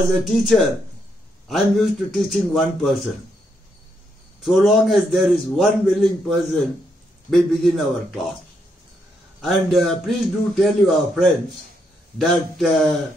as a teacher, I'm used to teaching one person. So long as there is one willing person, we begin our class. And uh, please do tell your friends that uh,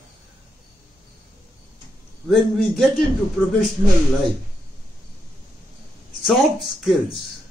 when we get into professional life, soft skills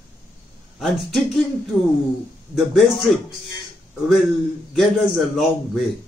and sticking to the basics will get us a long way.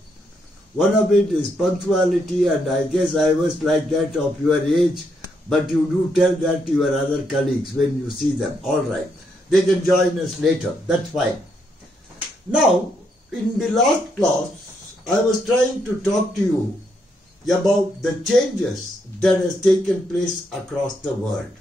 One of it is punctuality, and I guess I was like that of your age, but you do tell that to your other colleagues when you see them. All right. They can join us later. That's fine. Now, in the last class, I was trying to talk to you about the changes that has taken place across the world.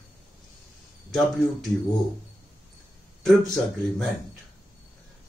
WTO, TRIPS agreement,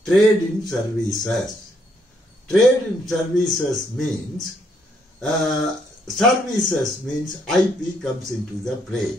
trade in services. Trade in services means, uh, services means IP comes into the play.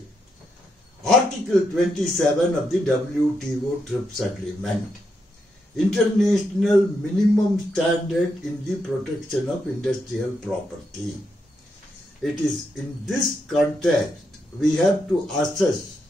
Article 27 of the WTO TRIPS agreement international minimum standard in the protection of industrial property. It is in this context we have to assess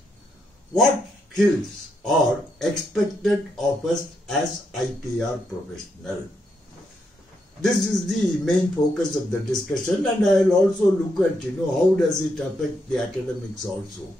what skills are expected of us as IPR professional. This is the main focus of the discussion and I will also look at, you know, how does it affect the academics also.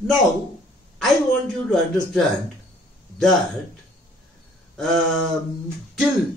Now, I want you to understand that um, till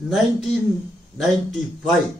1995,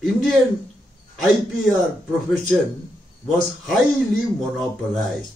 Indian IPR profession was highly monopolized.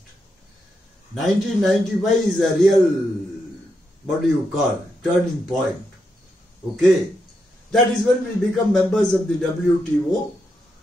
1995 is a real, what do you call, turning point. Okay? That is when we become members of the WTO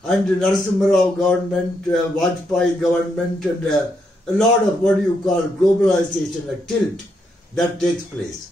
and Narasimha Rao government, uh, Vajpayee government and uh, a lot of what you call globalization, a tilt that takes place.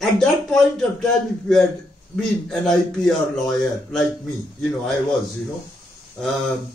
At that point of time, if you had been an IPR lawyer like me, you know, I was, you know, um,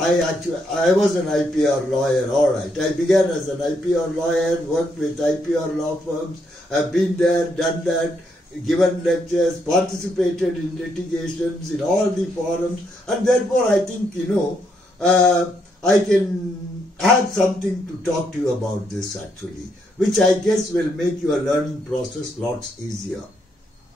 I actually, I was an IPR lawyer, all right. I began as an IPR lawyer, worked with IPR law firms, I've been there, done that, given lectures, participated in litigations, in all the forums, and therefore I think, you know, uh, I can have something to talk to you about this actually, which I guess will make your learning process lots easier.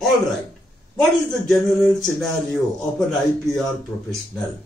All right, what is the general scenario of an IPR professional?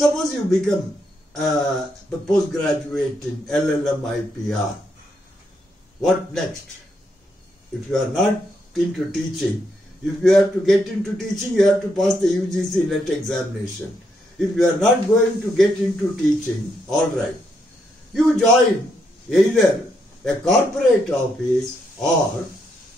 Suppose you become uh, a postgraduate in LLM IPR. What next? If you are not into teaching, if you have to get into teaching, you have to pass the UGC NET examination. If you are not going to get into teaching, all right. You join either a corporate office or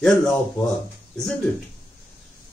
a law firm, isn't it?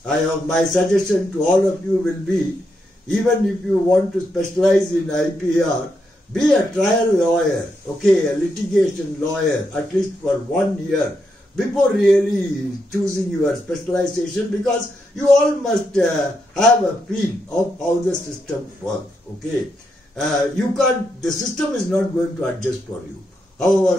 I have my suggestion to all of you will be, even if you want to specialize in IPR, be a trial lawyer, okay, a litigation lawyer, at least for one year, before really choosing your specialization because you all must uh, have a feel of how the system works okay? Uh, you can't the system is not going to adjust for you. However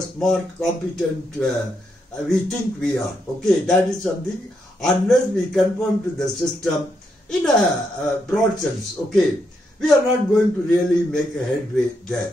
smart competent uh, we think we are okay? That is something unless we conform to the system in a, a broad sense okay we are not going to really make a headway there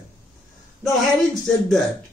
now having said that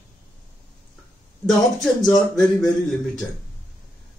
the options are very, very limited.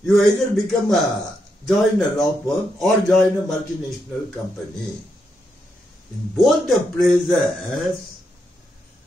You either become a, join a law firm or join a multinational company. In both the places,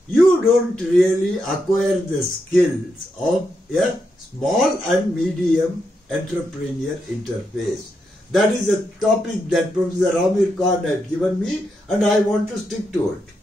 you don't really acquire the skills of a small and medium entrepreneur interface. That is a topic that Professor Amir Khan had given me and I want to stick to it.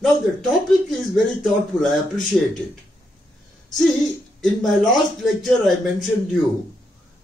Now the topic is very thoughtful, I appreciate it. See, in my last lecture I mentioned you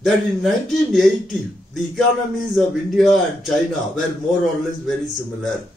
that in 1980 the economies of India and China were more or less very similar.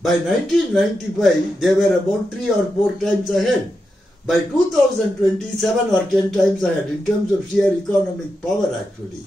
By 1995 they were about three or four times ahead. By 2027 or 10 times ahead in terms of sheer economic power actually.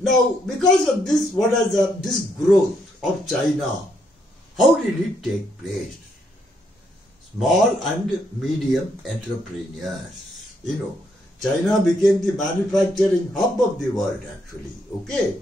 Now because of this, what has uh, this growth of China, how did it take place? small and medium entrepreneurs. You know, China became the manufacturing hub of the world actually. Okay.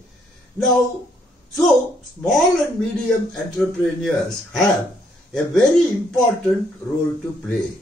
Now, so small and medium entrepreneurs have a very important role to play.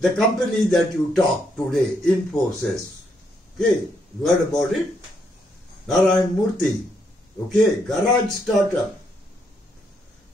The company that you talk today, Infosys, okay, you heard about it? Narayan Murthy, okay, garage startup.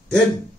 Then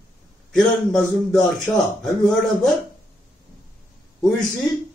Kiran Mazumdar-Shaw, have you heard of her? Who is she?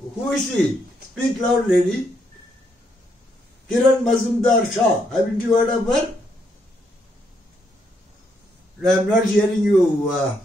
Who is she? Speak loud, lady. Kiran Mazumdar-Shaw, haven't you heard of her? I'm not hearing you. Uh,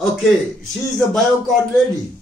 okay, she is a Biocon lady.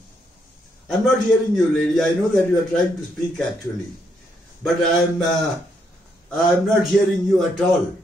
I'm not hearing you, lady. I know that you are trying to speak actually, but I'm uh, I'm not hearing you at all.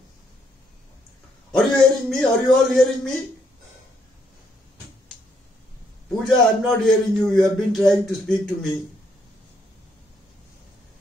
Are you hearing me? Are you all hearing me? Pooja, I'm not hearing you. You have been trying to speak to me.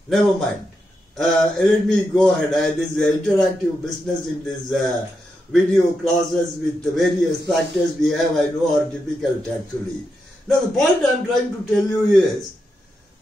Never mind. Uh, let me go ahead. I, this interactive business in this uh, video classes with the various factors we have, I know are difficult actually. Now the point I'm trying to tell you is,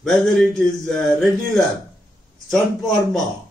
whether it is uh, Redilab, Sun Pharma,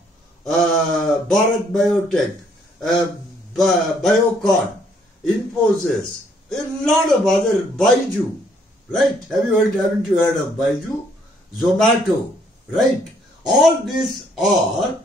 uh, Bharat Biotech, uh, Biocon, Infosys, a lot of other, Byju, right? Have you heard, haven't you heard of Byju? Zomato, right? All these are,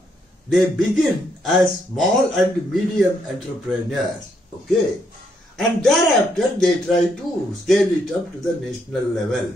they begin as small and medium entrepreneurs, okay? And thereafter they try to scale it up to the national level.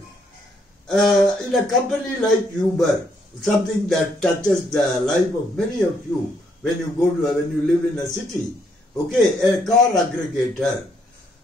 Uh, in a company like Uber, something that touches the life of many of you when you go to, when you live in a city, okay, a car aggregator.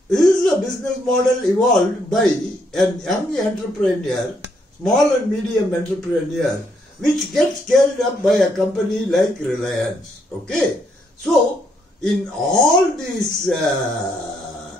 This is a business model evolved by an young entrepreneur, small and medium entrepreneur which gets scaled up by a company like Reliance. Okay, so in all these uh,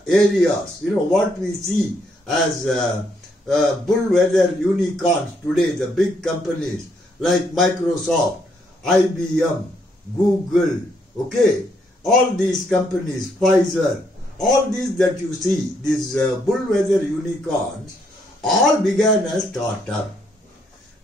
areas, you know what we see as uh, uh, bull-weather unicorns today, the big companies like Microsoft, IBM, Google, okay, all these companies, Pfizer, all these that you see, these uh, bull-weather unicorns, all began as startup.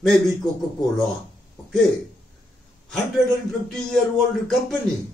Maybe Coca-Cola, okay, 150 year old company.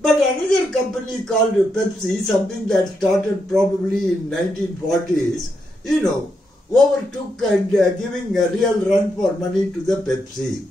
But another company called Pepsi, something that started probably in 1940s, you know, overtook and uh, giving a real run for money to the Pepsi.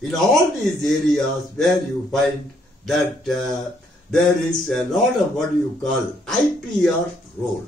In all these areas where you find that uh, there is a lot of what you call IPR role.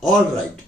All right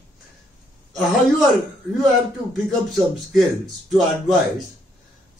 uh, you are you have to pick up some skills to advise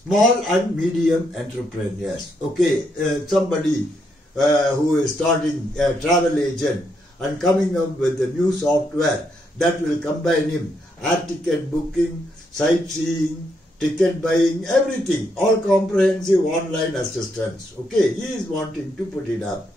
small and medium entrepreneurs. Okay, uh, somebody uh, who is starting a travel agent and coming up with a new software that will combine him air ticket booking, sightseeing, ticket buying, everything, all comprehensive online assistance. Okay, he is wanting to put it up.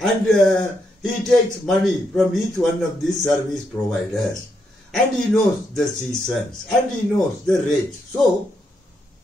And uh, he takes money from each one of these service providers and he knows the seasons and he knows the rates. So,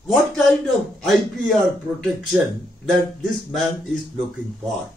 what kind of IPR protection that this man is looking for?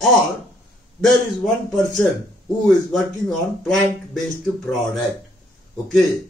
Or there is one person who is working on plant-based product. Okay,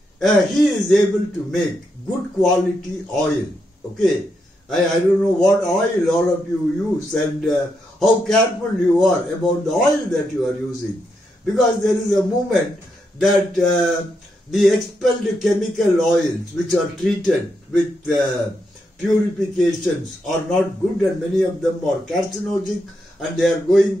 uh, he is able to make good quality oil. Okay, I, I don't know what oil all of you use and uh, how careful you are about the oil that you are using. Because there is a movement that uh, the expelled chemical oils which are treated with uh, purifications are not good and many of them are carcinogenic and they are going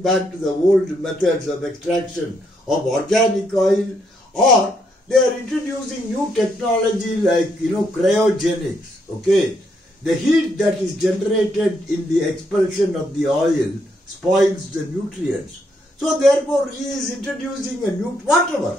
back to the old methods of extraction of organic oil or they are introducing new technology like you know cryogenics okay? The heat that is generated in the expulsion of the oil spoils the nutrients. So therefore he is introducing a new whatever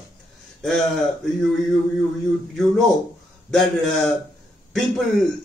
uh, you, you, you, you, you know that uh, people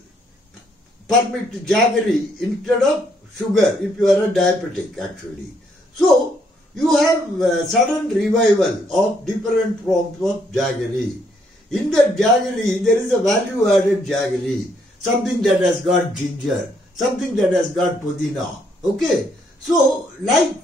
permit jaggery instead of sugar if you are a diabetic actually. So you have sudden revival of different forms of jaggery. In that jaggery there is a value added jaggery, something that has got ginger, something that has got pudina. Okay, so like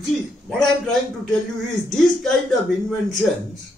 see what I am trying to tell you is these kind of inventions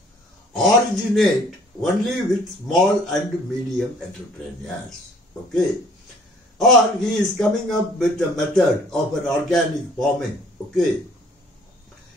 originate only with small and medium entrepreneurs. Okay. Or he is coming up with a method of an organic farming. Okay.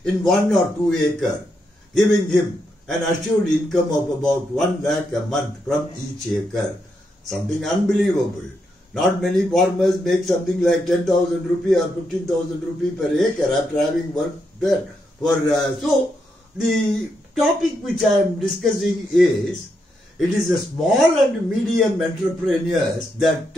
In one or two acre, giving him an assured income of about one lakh a month from each acre. Something unbelievable. Not many farmers make something like 10,000 rupee or 15,000 rupee per acre after having worked there. For, uh, so, the topic which I am discussing is it is the small and medium entrepreneurs that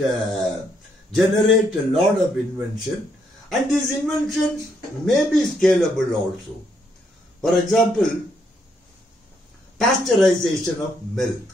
uh, generate a lot of invention and these inventions may be scalable also. For example, pasteurization of milk.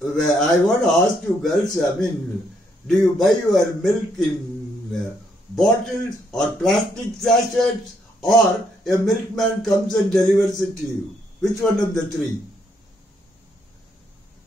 I want to ask you girls, I mean, do you buy your milk in uh, bottles or plastic sachets or a milkman comes and delivers it to you? Which one of the three?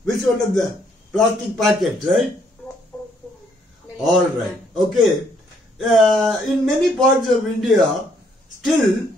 Which one of the plastic packets, right? All right. Okay. Uh, in many parts of India, still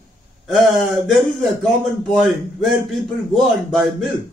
uh, there is a common point where people go and buy milk,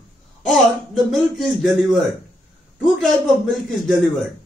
or the milk is delivered. Two type of milk is delivered: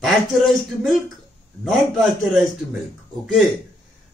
pasteurized milk, non-pasteurized milk. Okay.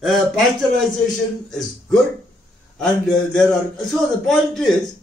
Uh, pasteurization is good, and uh, there are. So the point is,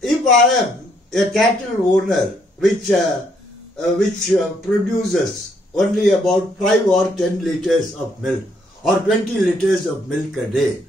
if I am a cattle owner which uh, uh, which uh, produces only about 5 or 10 liters of milk or 20 liters of milk a day.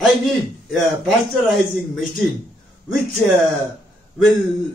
I need a pasteurizing machine which will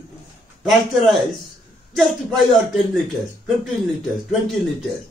pasteurize just 5 or 10 liters, 15 liters, 20 liters.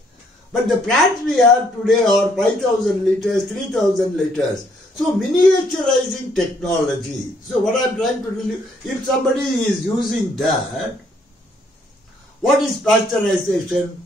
But the plants we have today are 5000 liters, 3000 liters. So miniaturizing technology. So what I'm trying to tell you, if somebody is using that, what is pasteurization?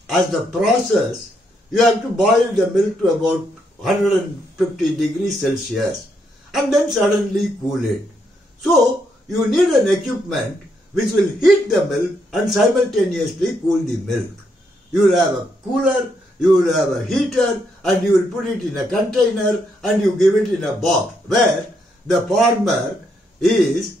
As the process, you have to boil the milk to about 150 degrees Celsius and then suddenly cool it. So you need an equipment which will heat the milk and simultaneously cool the milk. You will have a cooler, you will have a heater and you will put it in a container and you give it in a box where the farmer is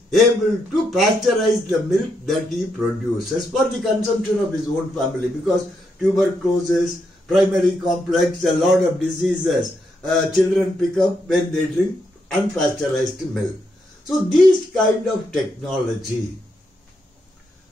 able to pasteurize the milk that he produces for the consumption of his own family because tuberculosis, primary complex, a lot of diseases uh, children pick up when they drink unpasteurized milk. So these kind of technology,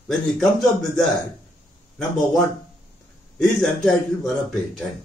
when he comes up with that, number one, is entitled for a patent.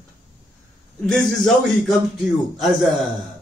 This is how he comes to you as a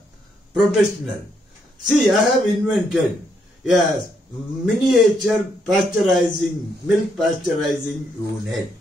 professional. See, I have invented a miniature pasteurizing, milk pasteurizing unit,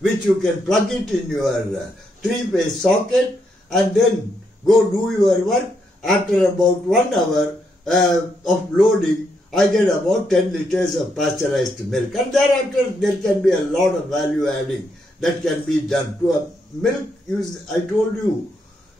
which you can plug it in your three-phase socket and then go do your work. After about one hour uh, of loading, I get about 10 liters of pasteurized milk. And thereafter, there can be a lot of value adding that can be done. To milk use, I told you,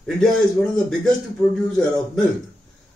India is one of the biggest producer of milk.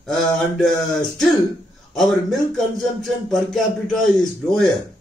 Uh, and uh, still, our milk consumption per capita is lower.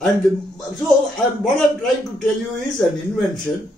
And so, I'm, what I'm trying to tell you is an invention,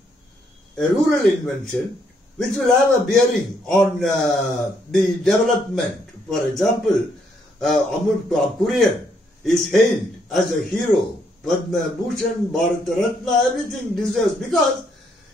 a rural invention, which will have a bearing on uh, the development. For example, uh, Amul Kurien is hailed as a hero, Padma Bhushan, Bharata Ratna, everything deserves because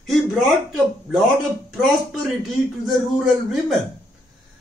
he brought a lot of prosperity to the rural women.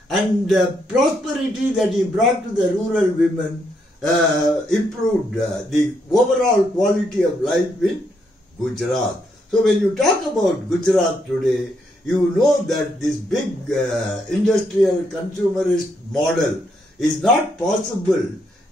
And uh, prosperity that he brought to the rural women uh, improved uh, the overall quality of life in Gujarat. So when you talk about Gujarat today, you know that this big uh, industrial consumerist model is not possible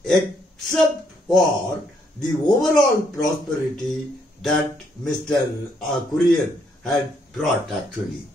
except for the overall prosperity that Mr. Uh, Kurien had brought actually.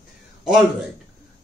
All right.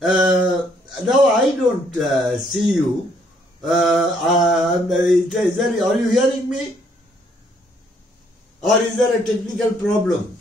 Uh, now I don't uh, see you. Uh, is there, are you hearing me? Or is there a technical problem?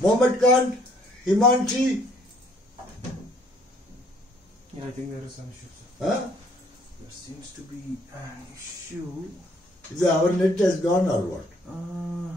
Mohammed Khan, Himanshi, Yeah, I think there is some issue. Huh? Seems to be an issue. Is our net has gone or what? Uh,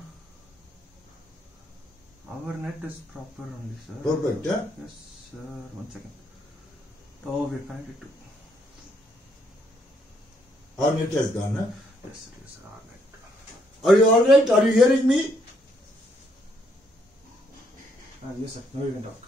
our net is proper only, sir. Perfect, huh? Yes, sir. One second. Oh, we're connected to. Our net has gone. Huh? Yes, sir. Yes, sir. All right. Are you all right? Are you hearing me? Uh, yes, sir. Now you can talk.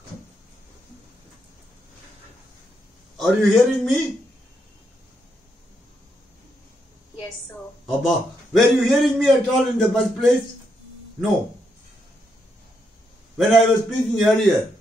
Are you hearing me? Yes, sir. Abba, were you hearing me at all in the first place? No. When I was speaking earlier.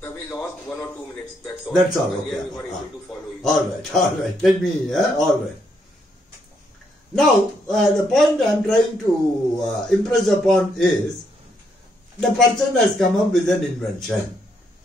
Sir, we lost one or two minutes. That's all. That's all, Earlier okay. we were Ah. able to follow you. All right, all right. Let me, uh, all right. Now, uh, the point I'm trying to uh, impress upon is the person has come up with an invention.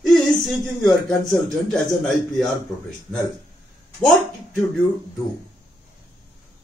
He is seeking your consultant as an IPR professional. What should you do?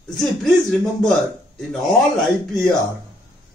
See, please remember in all IPR,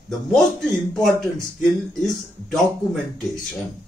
the most important skill is documentation.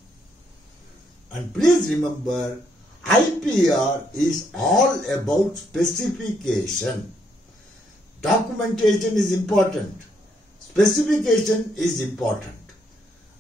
And please remember, IPR is all about specification. Documentation is important. Specification is important.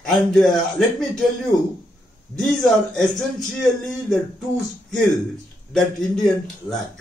And uh, let me tell you, these are essentially the two skills that Indians lack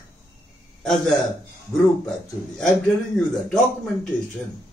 as a group actually. I am telling you the documentation.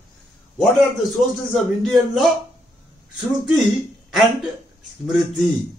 What are the sources of Indian law? Shruti and Smriti.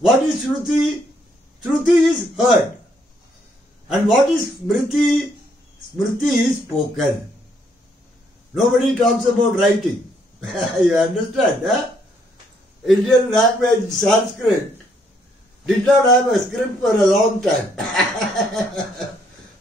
What is Shruti? Shruti is heard. And what is Smriti? Smriti is spoken. Nobody talks about writing. you understand? Huh? Indian language, Sanskrit, did not have a script for a long time.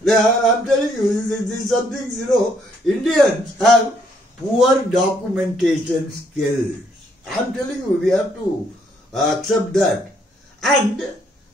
I'm telling you, this is some things, you know, Indians have poor documentation skills. I'm telling you, we have to accept that. And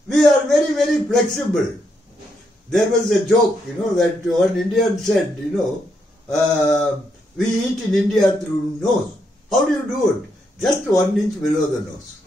we are very, very flexible. There was a joke, you know, that one Indian said, you know, uh, we eat in India through nose. How do you do it? Just one inch below the nose.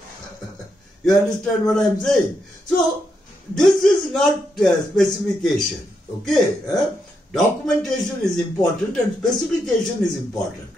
You understand what I'm saying? So, this is not uh, specification, okay? eh? Documentation is important and specification is important.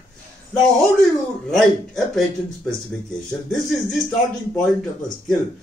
Now, how do you write a patent specification? This is the starting point of a skill.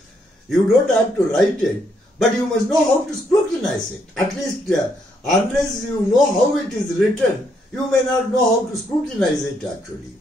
You don't have to write it, but you must know how to scrutinize it. At least, uh, unless you know how it is written, you may not know how to scrutinize it actually.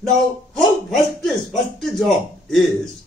Now, how first is first job is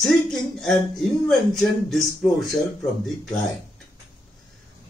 seeking an invention disclosure from the client.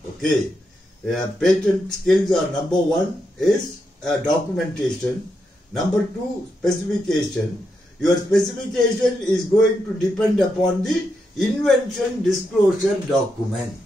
Okay, uh, patent skills are number one is uh, documentation. Number two, specification. Your specification is going to depend upon the invention disclosure document.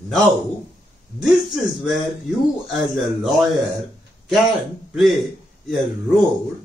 Now, this is where you as a lawyer can play a role.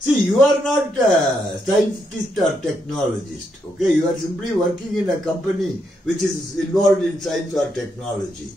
See, you are not a scientist or technologist, okay? You are simply working in a company which is involved in science or technology.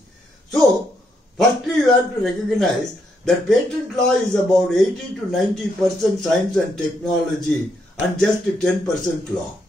So, firstly you have to recognize that patent law is about 80 to 90 percent science and technology and just 10 percent law.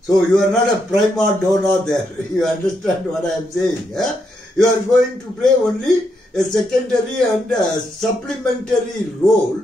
So you are not a prima donna there. You understand what I am saying? eh? You are going to play only a secondary and a supplementary role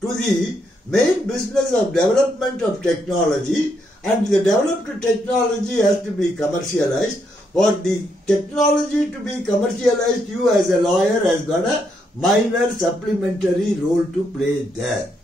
to the main business of development of technology and the developed technology has to be commercialized. For the technology to be commercialized, you as a lawyer has got a minor supplementary role to play there.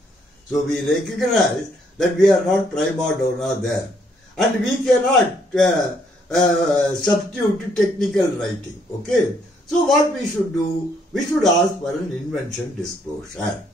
So we recognize that we are not prima donna there. And we cannot uh, uh, substitute technical writing. Okay? So what we should do? We should ask for an invention disclosure.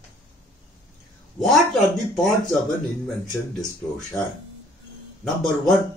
What are the parts of an invention disclosure? Number one,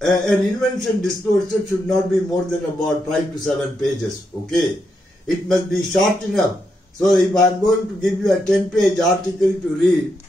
an invention disclosure should not be more than about five to seven pages. Okay? It must be short enough. So if I am going to give you a 10 page article to read,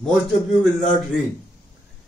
most of you will not read.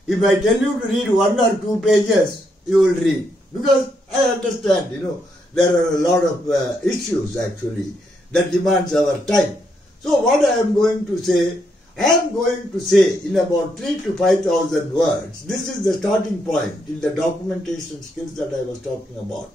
If I tell you to read one or two pages, you will read. Because I understand, you know, there are a lot of uh, issues actually that demands our time. So what I am going to say, I am going to say in about three to five thousand words. This is the starting point in the documentation skills that I was talking about.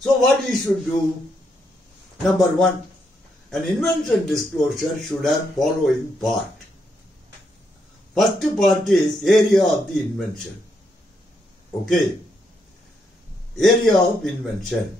So what you should do, number one, an invention disclosure should have following part. First part is area of the invention. Okay. area of invention.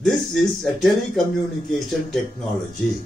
This is a telecommunication technology.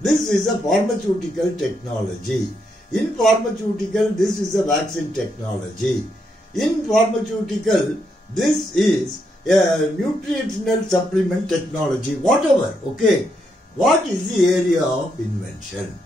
This is a pharmaceutical technology. In pharmaceutical, this is a vaccine technology. In pharmaceutical, this is a nutritional supplement technology, whatever, okay. What is the area of invention?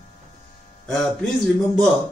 Uh, please remember,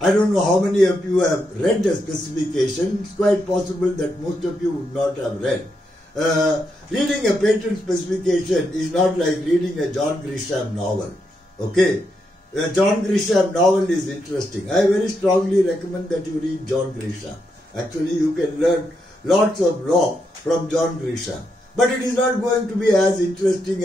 I don't know how many of you have read the specification. It's quite possible that most of you would not have read. Uh, reading a patent specification is not like reading a John Grisham novel. Okay? A John Grisham novel is interesting. I very strongly recommend that you read John Grisham. Actually, you can learn lots of law from John Grisham. But it is not going to be as interesting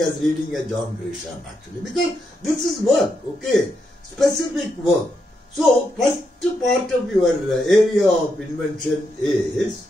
as reading a John Grisham actually because this is work, okay? Specific work. So, first part of your area of invention is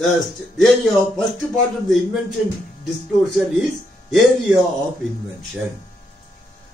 uh, area of first part of the invention disclosure is area of invention.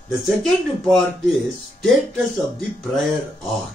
The second part is status of the prior art.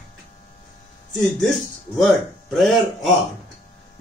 See this word prior art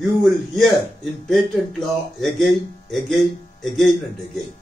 you will hear in patent law again, again, again and again.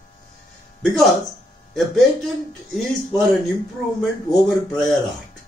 Because a patent is for an improvement over prior art.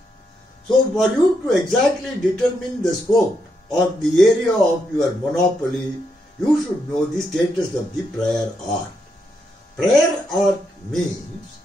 So for you to exactly determine the scope or the area of your monopoly, you should know the status of the prior art. Prior art means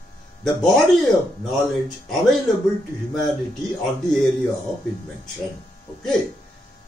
the body of knowledge available to humanity on the area of invention. Okay.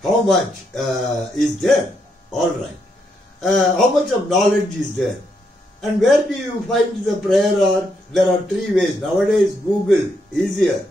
How much uh, is there? All right. Uh, how much of knowledge is there? And where do you find the prior art? There are three ways. Nowadays, Google, easier.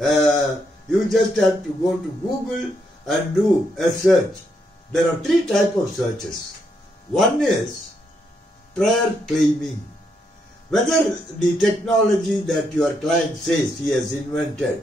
Uh, you just have to go to Google and do a search. There are three types of searches. One is prior claiming. Whether the technology that your client says he has invented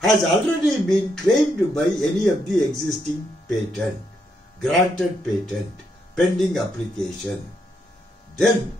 has already been claimed by any of the existing patent, granted patent, pending application. Then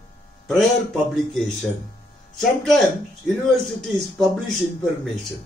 prior publication. Sometimes universities publish information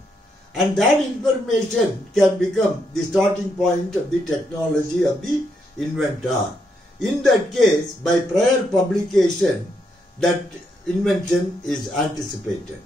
and that information can become the starting point of the technology of the inventor. In that case, by prior publication, that invention is anticipated.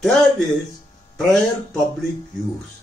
Third is prior public use.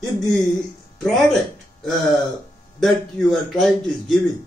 If the product uh, that your client is giving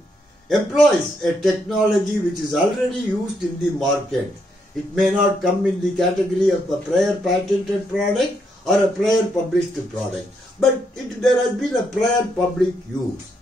employs a technology which is already used in the market, it may not come in the category of a prior patented product or a prior published product. But it, there has been a prior public use.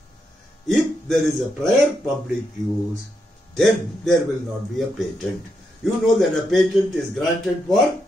If there is a prior public use, then there will not be a patent. You know that a patent is granted for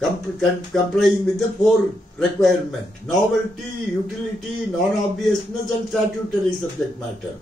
complying with the four requirement novelty, utility, non-obviousness and statutory subject matter.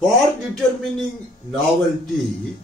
For determining novelty,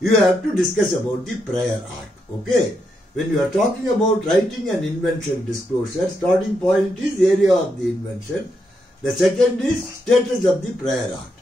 you have to discuss about the prior art. Okay? When you are talking about writing an invention disclosure, starting point is area of the invention. The second is status of the prior art.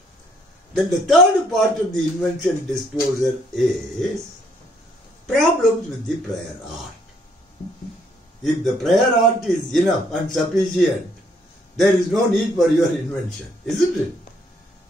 Then the third part of the invention disclosure is problems with the prior art. If the prior art is enough and sufficient, there is no need for your invention, isn't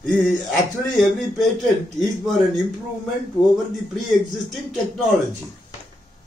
it? Actually, every patent is for an improvement over the pre-existing technology.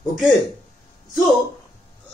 Okay? So,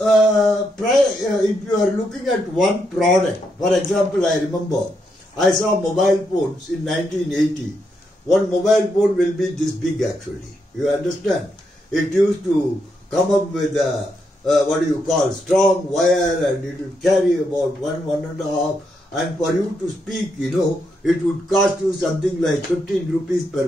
uh, uh, if you are looking at one product, for example, I remember I saw mobile phones in 1980. One mobile phone will be this big actually. You understand? It used to come up with a, uh, what do you call, strong wire and it would carry about one, one and a half. And for you to speak, you know, it would cost you something like 15 rupees per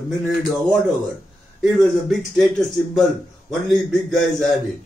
minute or whatever. It was a big status symbol. Only big guys had it.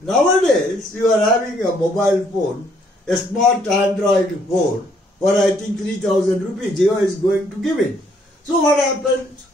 Nowadays, you are having a mobile phone, a smart Android phone, for I think 3000 rupees. Jio is going to give it. So what happens?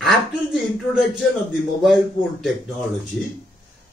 After the introduction of the mobile phone technology,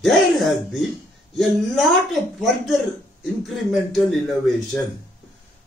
there has been a lot of further incremental innovation.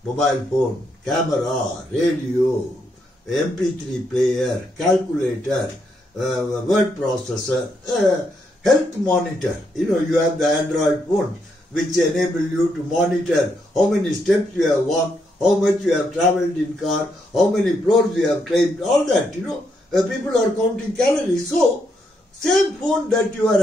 Mobile phone, camera, radio, MP3 player, calculator, word processor, uh, health monitor. You know, you have the Android phone which enable you to monitor how many steps you have walked, how much you have traveled in car, how many floors you have climbed, all that, you know. Uh, people are counting calories. So, same phone that you are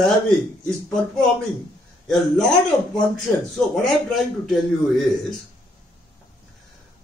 having is performing a lot of functions. So, what I'm trying to tell you is,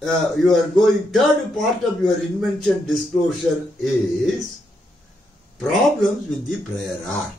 uh, you are going, third part of your invention disclosure is problems with the prior art.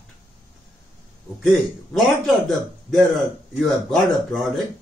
Okay, what are the, there are, you have got a product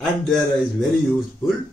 and there is very useful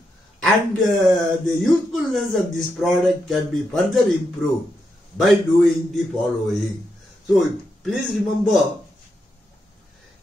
and uh, the usefulness of this product can be further improved by doing the following. So, please remember,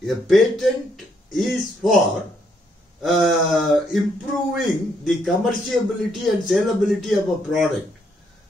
a patent is for uh, improving the commerciability and saleability of a product.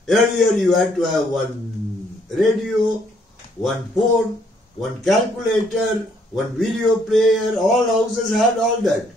Earlier you had to have one radio, one phone, one calculator, one video player, all houses had all that.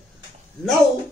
Now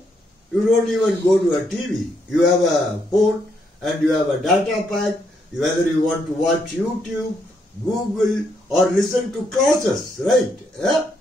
you don't even go to a TV. You have a phone and you have a data pack, whether you want to watch YouTube, Google or listen to classes, right? Yeah?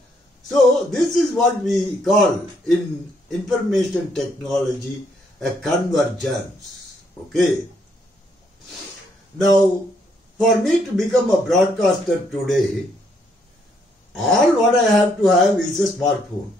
So this is what we call in information technology a convergence. Okay. Now, for me to become a broadcaster today, all what I have to have is a smartphone.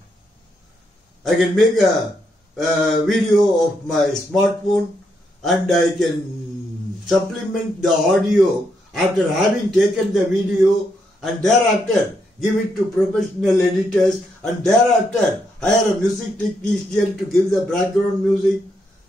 I can make a, a video of my smartphone and I can supplement the audio after having taken the video and thereafter give it to professional editors and thereafter hire a music technician to give the background music.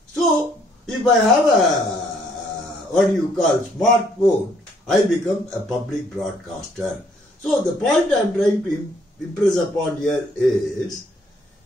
So, if I have a, what do you call, smartphone, I become a public broadcaster. So, the point I am trying to impress upon here is,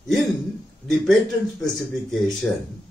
in the patent specification,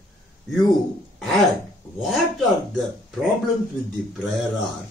you add what are the problems with the prior art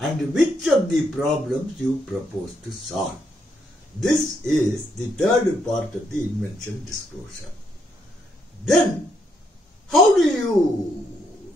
and which of the problems you propose to solve. This is the third part of the invention disclosure. Then, how do you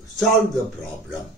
solve the problem?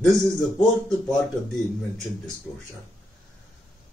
This is the fourth part of the invention disclosure.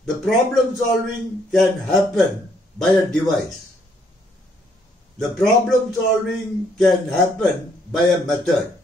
The problem solving can happen by a device. The problem solving can happen by a method.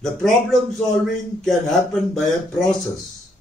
The problem solving can happen by a process.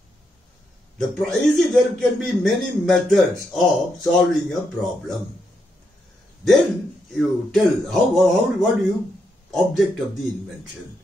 The pro- easy, there can be many methods of solving a problem. Then you tell how, how what do you object of the invention.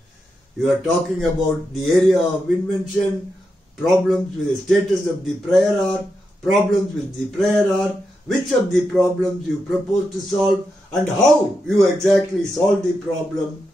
You are talking about the area of invention, problems with the status of the prior art, problems with the prior art, which of the problems you propose to solve, and how you exactly solve the problem,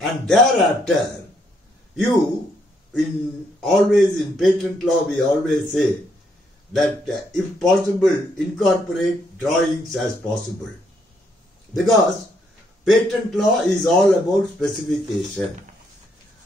and thereafter you in always in patent law we always say that uh, if possible incorporate drawings as possible. Because patent law is all about specification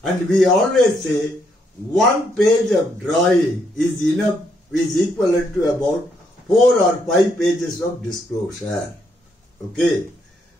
and we always say one page of drawing is enough is equivalent to about four or five pages of disclosure. Okay?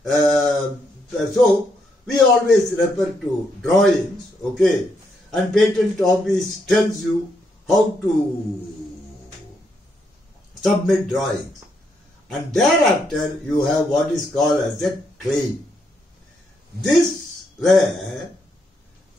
Uh, so we always refer to drawings okay? And patent office tells you how to submit drawings. And thereafter you have what is called as a claim. This where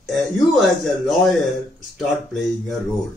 uh, you as a lawyer start playing a role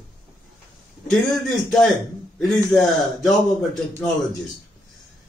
till this time it is the job of a technologist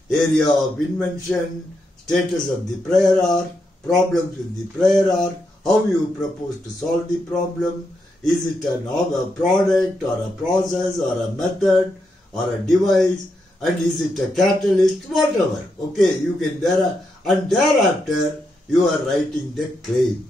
area of invention status of the prior art problems with the prior art how you propose to solve the problem. Is it a novel product or a process or a method or a device? And is it a catalyst? Whatever. Okay, you can there and thereafter you are writing the claim.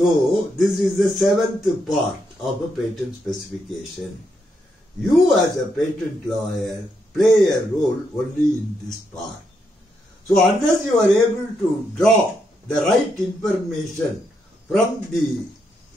So this is the seventh part of a patent specification. You as a patent lawyer play a role only in this part. So unless you are able to draw the right information from the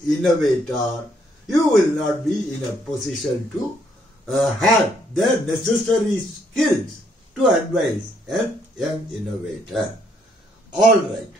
innovator, you will not be in a position to uh, have the necessary skills to advise a young innovator. All right.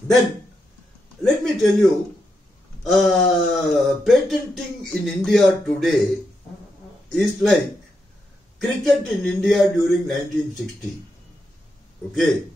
Then, let me tell you, uh, patenting in India today is like cricket in India during 1960. Okay.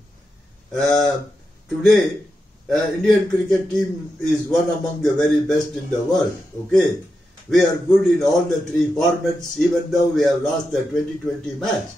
Uh, today, uh, Indian cricket team is one among the very best in the world. Okay, we are good in all the three formats, even though we have lost the 2020 match.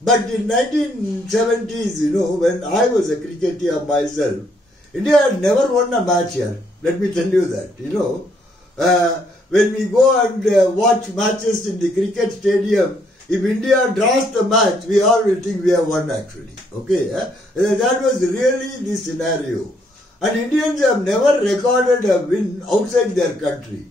But in 1970s, you know, when I was a cricketer myself, India had never won a match here. Let me tell you that. You know, uh, when we go and uh, watch matches in the cricket stadium, if India draws the match, we all will think we have won actually. Okay, eh? that was really the scenario. And Indians have never recorded a win outside their country.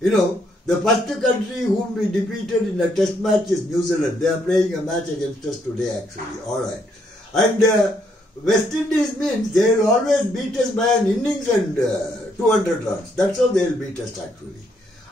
You know, the first country whom we defeated in a test match is New Zealand. They are playing a match against us today actually. All right. And uh, West Indies means they will always beat us by an innings and uh, 200 runs. That's how they will beat us actually.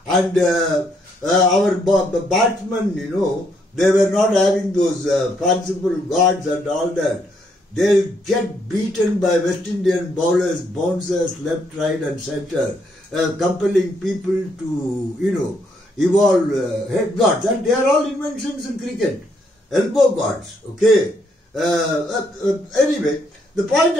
And uh, uh, our batsmen, you know, they were not having those uh, fanciful guards and all that. They'll get beaten by West Indian bowlers, bouncers, left, right, and centre, uh, compelling people to, you know, evolve uh, head guards. And they are all inventions in cricket. Elbow guards, okay? Uh, uh, uh, anyway, the point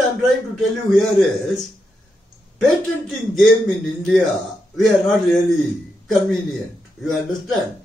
I'm trying to tell you here is patenting game in India, we are not really convenient. You understand?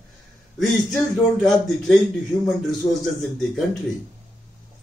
We still don't have the trained human resources in the country.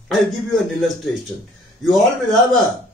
I'll give you an illustration. You all will have a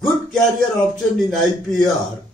good career option in IPR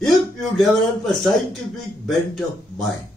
if you develop a scientific bent of mind.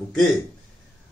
Okay?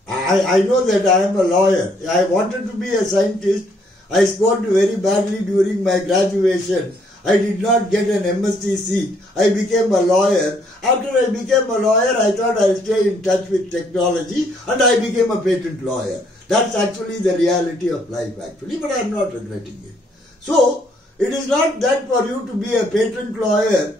I, I know that I am a lawyer. I wanted to be a scientist. I scored very badly during my graduation. I did not get an MSc seat. I became a lawyer. After I became a lawyer, I thought I'll stay in touch with technology and I became a patent lawyer. That's actually the reality of life actually, but I'm not regretting it. So, it is not that for you to be a patent lawyer,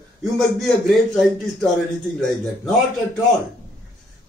you must be a great scientist or anything like that. Not at all.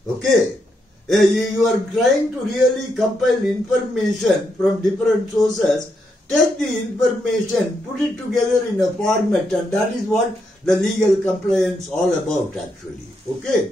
Okay? You, you are trying to really compile information from different sources. Take the information, put it together in a format, and that is what the legal compliance all about actually. Okay?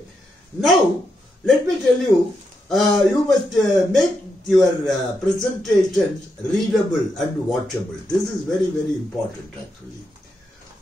Now, let me tell you, uh, you must uh, make your uh, presentations readable and watchable. This is very, very important actually.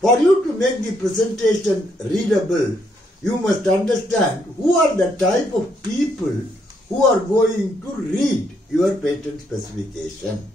For you to make the presentation readable, you must understand who are the type of people who are going to read your patent specification.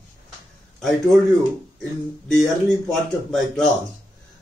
I told you in the early part of my class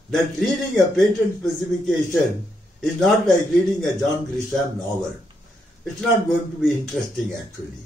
that reading a patent specification is not like reading a John Grisham novel. It's not going to be interesting actually.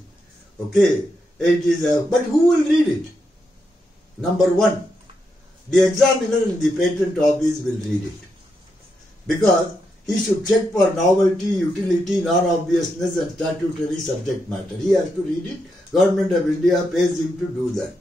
Okay, it is a, but who will read it? Number one, the examiner in the patent office will read it because he should check for novelty, utility, non-obviousness and statutory subject matter. He has to read it. Government of India pays him to do that.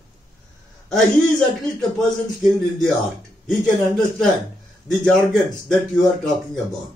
Uh, he is at least a person skilled in the art. He can understand the jargons that you are talking about.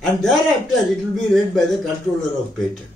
And thereafter it will be read by the controller of patent.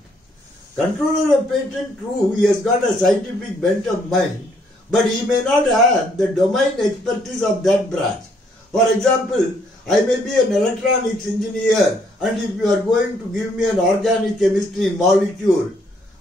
Controller of patent, true, he has got a scientific bent of mind, but he may not have the domain expertise of that branch. For example, I may be an electronics engineer, and if you are going to give me an organic chemistry molecule,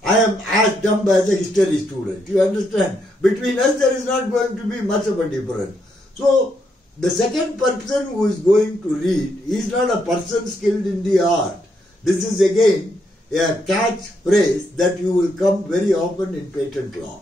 I am as dumb as a history student. You understand? Between us, there is not going to be much of a difference. So, the second person who is going to read is not a person skilled in the art. This is again a catch phrase that you will come very often in patent law.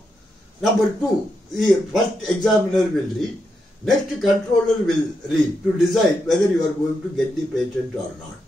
Number two, the first examiner will read, next controller will read to decide whether you are going to get the patent or not.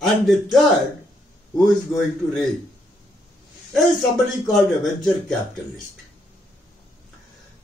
And the third, who is going to read? There is somebody called a venture capitalist.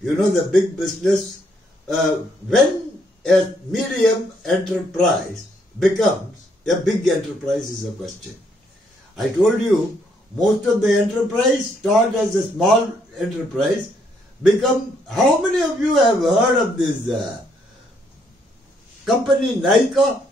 You know the big business, uh, when a medium enterprise becomes a big enterprise is a question. I told you most of the enterprise start as a small enterprise become how many of you have heard of this uh, company Nykaa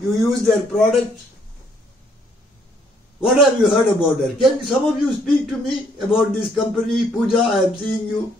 you use their products? What have you heard about her can some of you speak to me about this company Pooja? I am seeing you.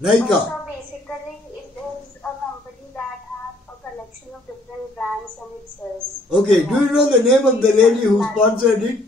Nykaa So basically, it is a company that has a collection of different brands and it sells. okay do you know the name of the lady who sponsored it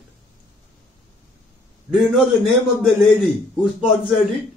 do you know the name of the lady who sponsored it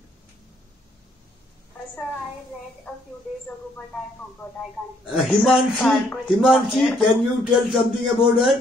Uh, sir, I read a few days ago, but I forgot. I can't. Uh, Himanshi, Himanshi, can you tell something about her?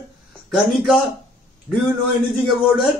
Kanika, do you know anything about her?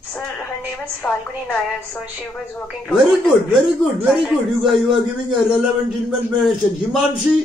Sir, her name is Falguni Nayar, so she was working for Very good, very good, very good. You are, you are giving a relevant information. Himanshi,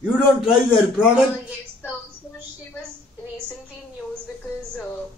you don't try their Uh, product. yes, so, so she was recently in news because uh,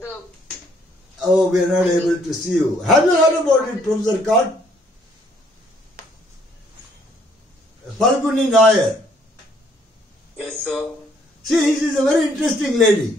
the Oh, we are not able to see you. Have you heard about it, Professor Kant? Falguni Nayar. Yes, sir. See, she is a very interesting lady.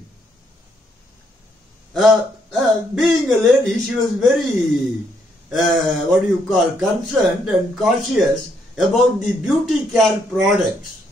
Uh, uh, being a lady, she was very, uh, what do you call, concerned and cautious about the beauty care products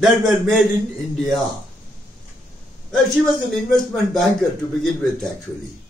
that were made in India. Uh, she was an investment banker to begin with, actually.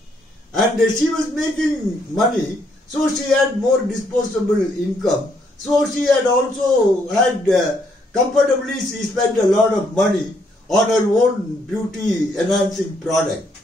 And she was making money, so she had more disposable income. So she had also had uh, comfortably, she spent a lot of money on her own beauty enhancing product.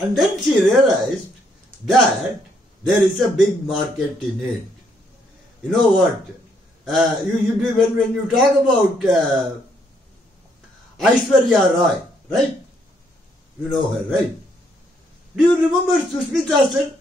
And then she realized that there is a big market in it. You know what? Uh, you, you when, when you talk about uh, Aishwarya Rai, right? You know her, right? Do you remember Sushmita Sen?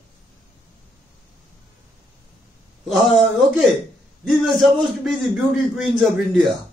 Uh, okay, these were supposed to be the beauty queens of India.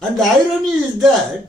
And the irony is that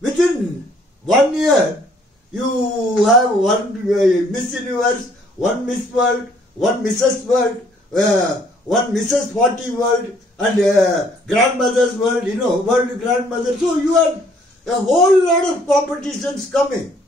within one year, you have one uh, Miss Universe, one Miss World, one Mrs. World, uh, one Mrs. 40 World, and uh, Grandmother's World, you know, World Grandmother. So you have a whole lot of competitions coming.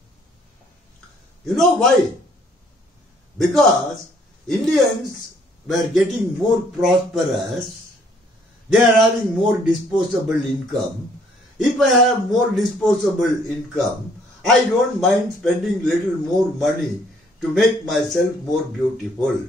You know why? Because Indians were getting more prosperous, they are having more disposable income. If I have more disposable income, I don't mind spending little more money to make myself more beautiful.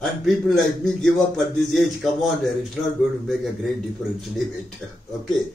And people like me give up at this age, come on there, it's not going to make a great difference, leave it. okay.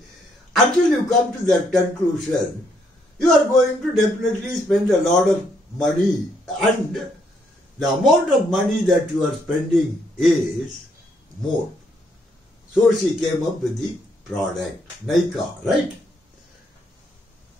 Until you come to that conclusion, you are going to definitely spend a lot of money and the amount of money that you are spending is more. So she came up with the product, Nykaa, right?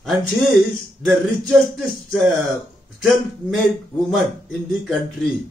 And she is the richest uh, self-made woman in the country.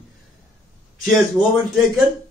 She has overtaken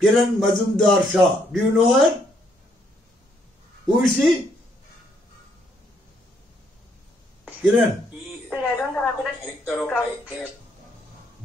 Kiran Mazumdar-Shaw. Do you know her? Who is she? Kiran, Director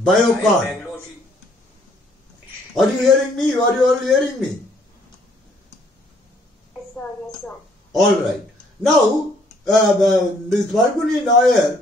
Biocon. Are you hearing me? Are you all hearing me? Yes, sir. Yes, sir. All right. Now, uh, uh, this Falguni Nayar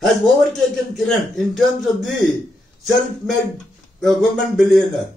has overtaken Kiran in terms of the self-made uh, woman billionaire.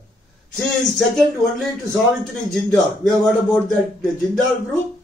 She is second only to Savitri Jindal. We have heard about that Jindal group.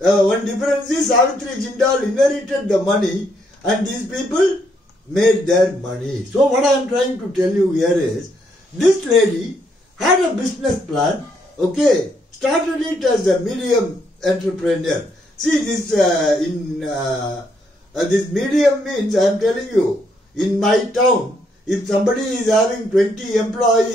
Uh, one difference is Savitri Jindal inherited the money and these people made their money. So what I am trying to tell you here is, this lady had a business plan, okay, started it as a medium entrepreneur. See this uh, in uh, uh, this medium means I am telling you in my town if somebody is having 20 employees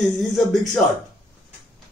he is a big shot.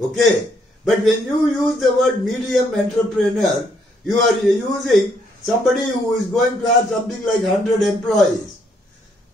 Okay. But when you use the word medium entrepreneur, you are using somebody who is going to have something like 100 employees,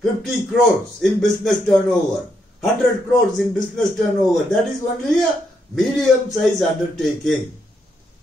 50 crores in business turnover, 100 crores in business turnover. That is only a medium-sized undertaking.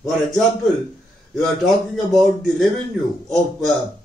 For example, you are talking about the revenue of uh,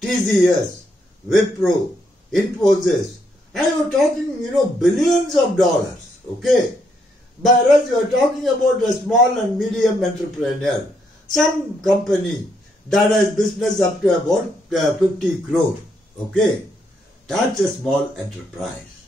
TCS, Wipro, Infosys, and you are talking, you know, billions of dollars, okay? Whereas you are talking about a small and medium entrepreneur, some company that has business up to about uh, 50 crore, okay? That's a small enterprise.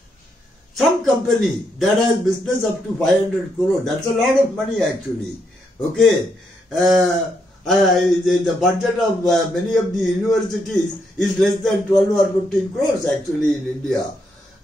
Some company that has business up to 500 crore, that's a lot of money actually, okay? Uh, I, the, the budget of uh, many of the universities is less than 12 or 15 crores actually in India.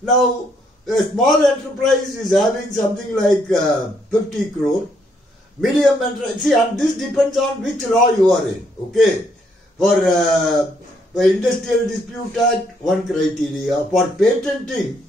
Now, a small enterprise is having something like uh, 50 crore. Medium and see, and this depends on which law you are in, okay? For, uh, for Industrial Dispute Act, one criteria. For patenting,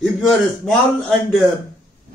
if you are a small and uh,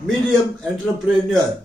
medium entrepreneur,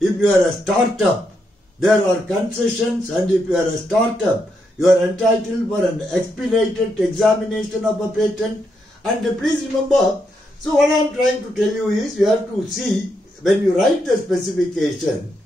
if you are a startup, there are concessions, and if you are a startup, you are entitled for an expedited examination of a patent. And please remember, so what I am trying to tell you is you have to see when you write the specification,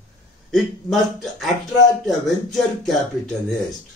it must attract a venture capitalist.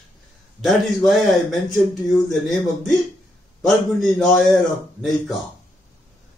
That is why I mentioned to you the name of the Falguni Nayar of Nykaa.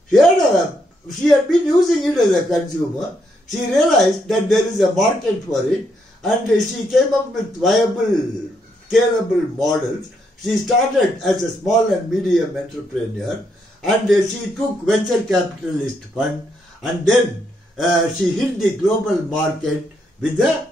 She had, a, she had been using it as a consumer. She realized that there is a market for it and she came up with viable, scalable models. She started as a small and medium entrepreneur and she took venture capitalist fund and then uh, she hit the global market with the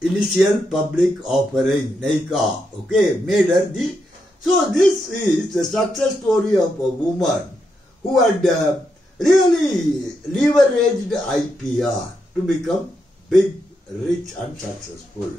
initial public offering, Nykaa, okay, made her the. So this is the success story of a woman who had uh, really leveraged IPR to become big, rich and successful.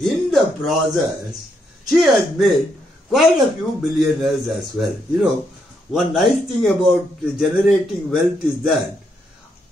In the process, she has made quite a few billionaires as well. You know, one nice thing about generating wealth is that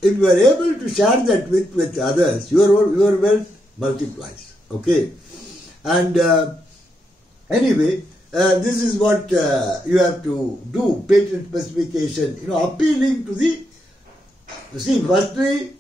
if you are able to share that with, with others, your, your wealth multiplies. Okay? And uh, anyway, uh, this is what uh, you have to do, patent specification, you know, appealing to the, you see, firstly,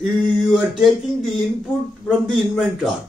you, you are taking the input from the inventor.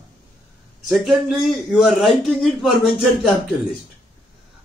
Secondly, you are writing it for venture capitalist.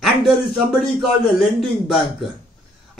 And there is somebody called a lending banker.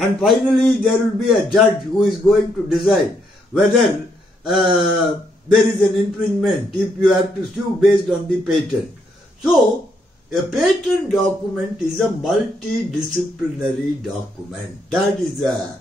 And finally, there will be a judge who is going to decide whether uh, there is an infringement if you have to sue based on the patent. So, a patent document is a multidisciplinary document. That is the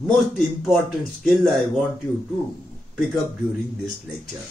most important skill I want you to pick up during this lecture.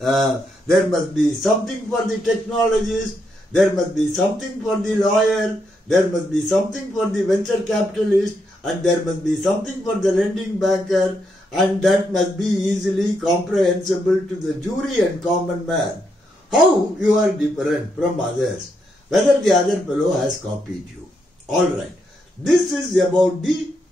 Uh, there must be something for the technologist, there must be something for the lawyer, there must be something for the venture capitalist, and there must be something for the lending banker, and that must be easily comprehensible to the jury and common man. How you are different from others, whether the other fellow has copied you. Alright, this is about the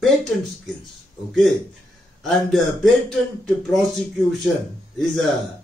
patent skills, okay? And uh, patent prosecution is a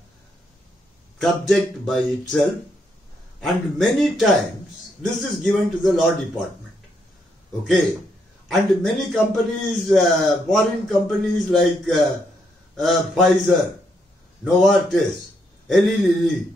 subject by itself and many times this is given to the law department. Okay? And many companies uh, foreign companies like uh, uh, pfizer novartis eli lilly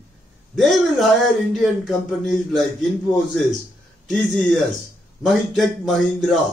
they will hire indian companies like infosys tcs mahitech mahindra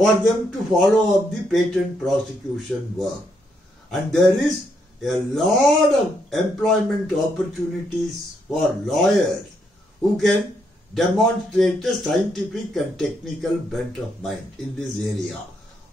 for them to follow up the patent prosecution work. And there is a lot of employment opportunities for lawyers who can demonstrate a scientific and technical bent of mind in this area.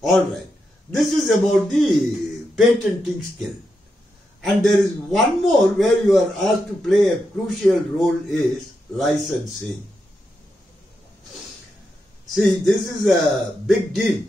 Alright, this is about the patenting skill. And there is one more where you are asked to play a crucial role is licensing. See, this is a big deal.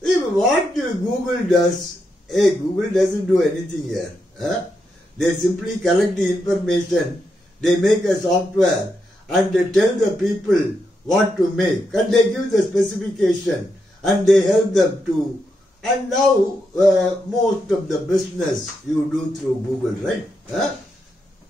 If what Google does, hey, Google doesn't do anything here. Huh? They simply collect the information they make a software and they tell the people what to make and they give the specification and they help them to and now uh, most of the business you do through Google, right? Huh?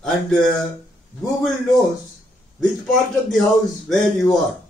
And uh, Google knows which part of the house where you are.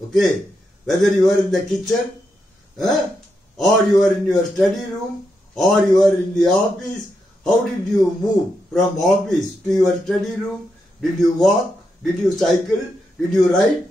Okay? Whether you are in the kitchen, huh? or you are in your study room, or you are in the office. How did you move from office to your study room? Did you walk? Did you cycle? Did you ride?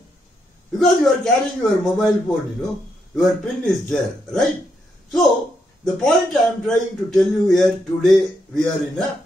Because you are carrying your mobile phone, you know. Your pin is there, right? So, the point I am trying to tell you here today, we are in a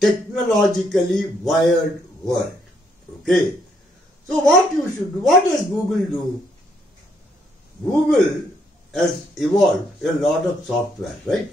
technologically wired world. Okay? So what you should do, what does Google do? Google has evolved a lot of software, right?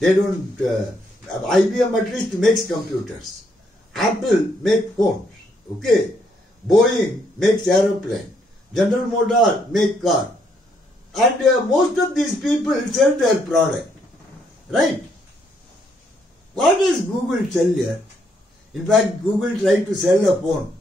They don't, uh, IBM at least makes computers. Apple make phones, okay? Boeing makes aeroplane. General Motors make car. And uh, most of these people sell their product, right? What does Google sell here? In fact, Google tried to sell a phone.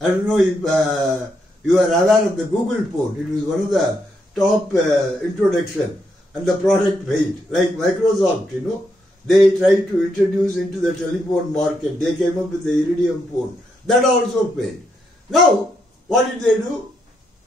I don't know if uh, you are aware of the Google phone. It was one of the top uh, introduction and the product failed. Like Microsoft, you know, they tried to introduce into the telephone market. They came up with the Iridium phone. That also failed. Now, what did they do?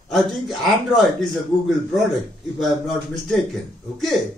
I think Android is a Google product, if I am not mistaken. Okay?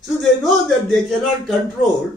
So they know that they cannot control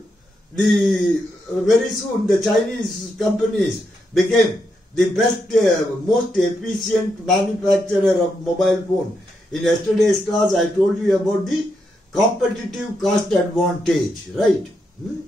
the, very soon the Chinese companies became the best, uh, most efficient manufacturer of mobile phone. In yesterday's class, I told you about the competitive cost advantage, right? Hmm?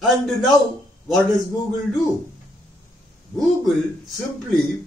And now, what does Google do? Google simply,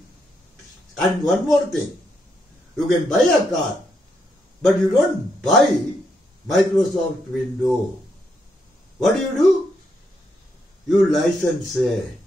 and one more thing, you can buy a car, but you don't buy Microsoft Window. What do you do? You license it.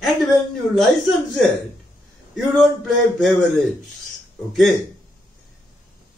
And when you license it, you don't play favorites. Okay?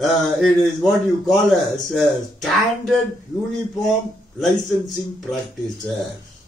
Uh, it is what you call as uh, standard uniform licensing practices.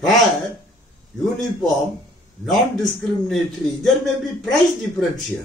Where uniform, non-discriminatory, there may be price differential.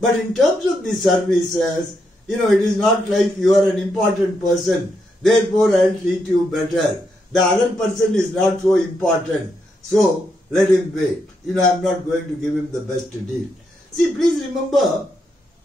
But in terms of the services, you know, it is not like you are an important person, therefore I'll treat you better. The other person is not so important, so let him wait. You know, I'm not going to give him the best deal. See, please remember,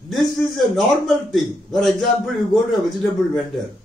this is a normal thing. For example, you go to a vegetable vendor.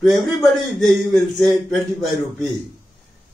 To everybody, they will say 25 rupee.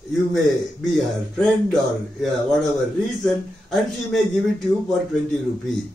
You may be her friend or whatever reason, and she may give it to you for 20 rupee.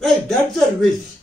Right, that's her wish.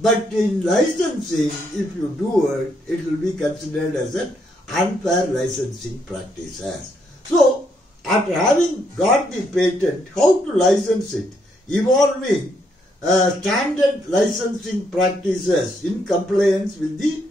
But in licensing, if you do it, it will be considered as an unfair licensing practices. So, after having got the patent, how to license it? Evolving uh, standard licensing practices in compliance with the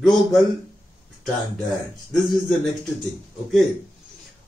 global standards. This is the next thing. Okay.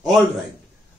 All right.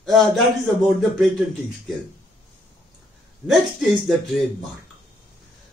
Uh, that is about the patenting skill. Next is the trademark.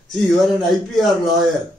See, you are an IPR lawyer.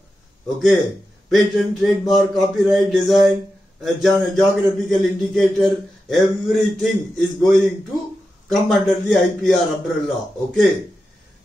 Okay. Patent, trademark, copyright, design, uh, geographical indicator, everything is going to come under the IPR umbrella. Okay.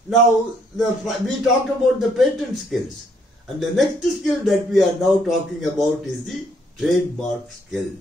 Now, the, we talked about the patent skills. And the next skill that we are now talking about is the trademark skill.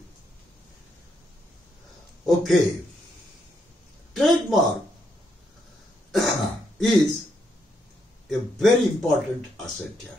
Okay. Trademark is a very important asset here.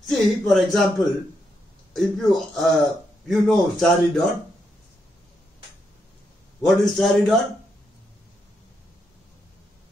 See, for example, if you uh, you know Saridon, what is Saridon?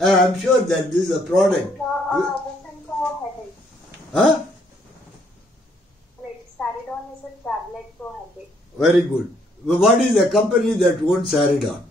Uh, I'm sure that this is a product. Uh, listen for headache. Huh? Saridon is a tablet for headache. Very good. What is the company that owns Saridon?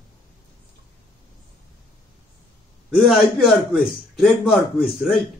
This is an IPR quiz, trademark quiz, right?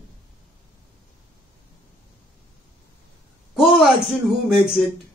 Covaxin, who makes it?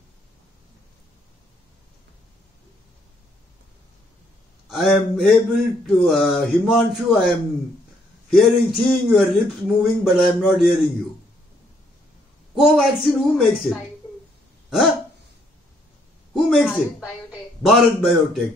I am able to, uh, Himanshu, I am hearing, seeing your lips moving, but I am not hearing you. Covaxin, who makes it? Biotech. Huh? Who makes it? Biotech. Bharat Biotech.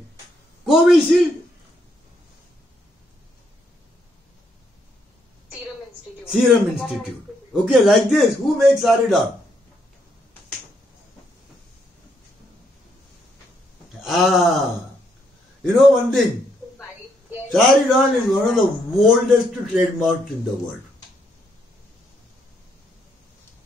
Covishield, Serum Institute. Serum Institute. Okay, like this. Who makes Aridon? Ah, you know one thing. Saridon is one of the oldest trademarks in the world.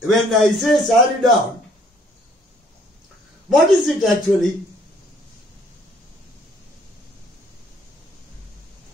When I say Saridon, what is it actually?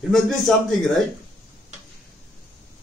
It must be something, right?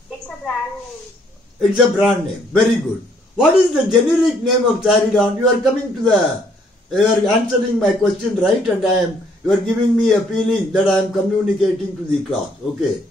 It's a brand name. It's a brand name. Very good. What is the generic name of Saridon? You are coming to the, you are answering my question right and I am, you are giving me a feeling that I am communicating to the class. Okay.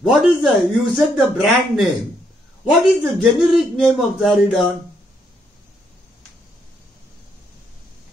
What is the, you said the brand name. What is the generic name of Saridon?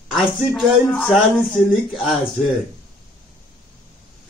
Acetyl salicylic acid.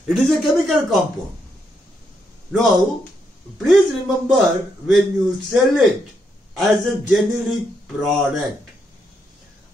It is a chemical compound. Now, please remember when you sell it as a generic product,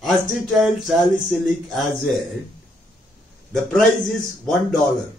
acetyl salicylic acid, the price is one dollar.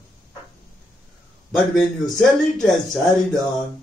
But when you sell it as Saridon,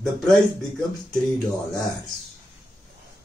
the price becomes three dollars.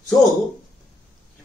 So,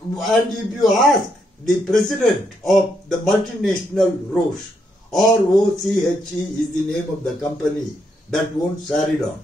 and if you ask the president of the multinational Roche, or R-O-C-H-E is the name of the company that owns Saridon.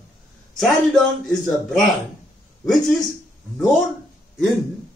Saridon is a brand which is known in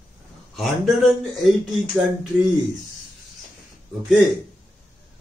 180 countries. Okay.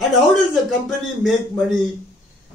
And how does the company make money?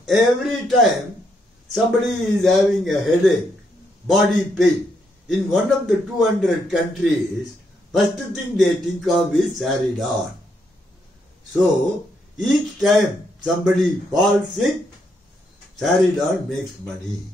Every time somebody is having a headache, body pain, in one of the 200 countries, first thing they think of is Saridon. So, each time somebody falls sick, Saridon makes money.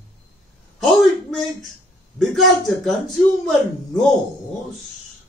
How it makes? Because the consumer knows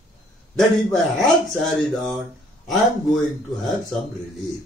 that if I have Saridon, I am going to have some relief.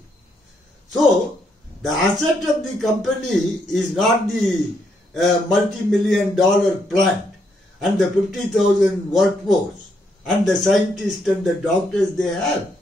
So, the asset of the company is not the uh, multi-million dollar plant and the 50,000 workforce and the scientists and the doctors they have.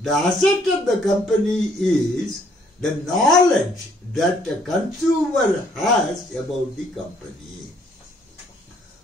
The asset of the company is the knowledge that a consumer has about the company.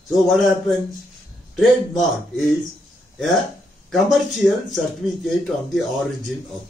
So what happens? Trademark is a commercial certificate on the origin of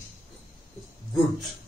goods.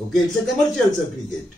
Okay, it's a commercial certificate.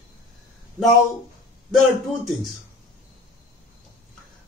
Now, there are two things.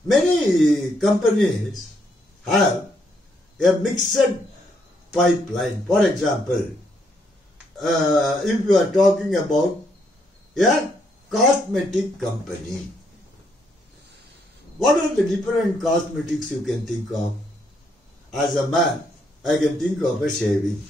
Many companies have a mixed pipeline. For example, uh, if you are talking about a cosmetic company, what are the different cosmetics you can think of? As a man, I can think of a shaving,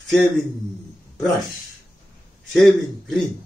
shaving brush, shaving cream,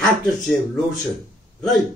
aftershave lotion, right?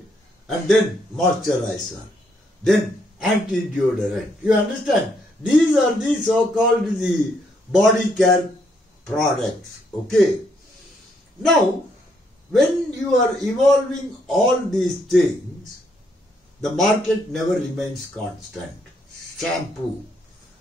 And then moisturizer, then anti-deodorant. You understand? These are the so-called the body care products. Okay. Now, when you are evolving all these things, the market never remains constant. Shampoo,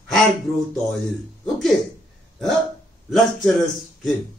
hair growth oil, okay, huh? lustrous skin,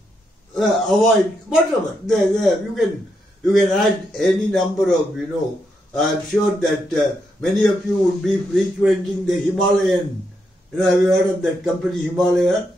uh, avoid whatever. There, there, you can you can add any number of you know. I'm sure that uh, many of you would be frequenting the Himalayan. You know, have you heard of that company Himalaya?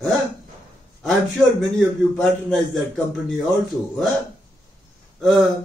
Huh? I'm sure many of you patronize that company also. Huh? Uh,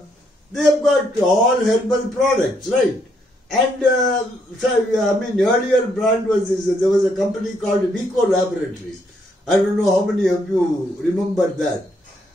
they have got all herbal products, right? And uh, so, I mean, earlier brand was this, there was a company called Vicco Laboratories. I don't know how many of you remember that.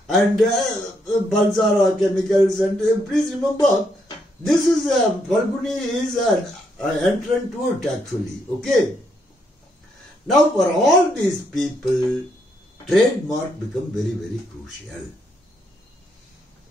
And uh, Balsara chemicals, and uh, please remember, this is a, Falguni is an uh, entrant it actually, okay? Now for all these people, trademark become very, very crucial.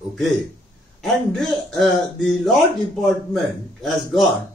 Okay? And uh, the law department has got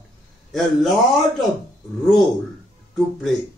a lot of role to play.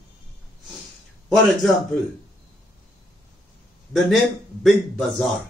For example, the name Big Bazaar.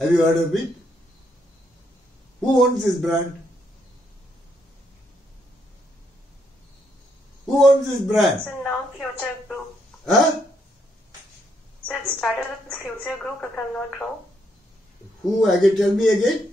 Have you heard of it? Who owns this brand? Who owns this brand? So now Future Group. Huh? So it started with Future Group, if I'm not wrong. Who again? Tell me again.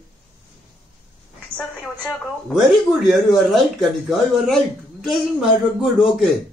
So Future Group. Very good here. You are right, Kanika. You are right. It doesn't matter. Good. Okay.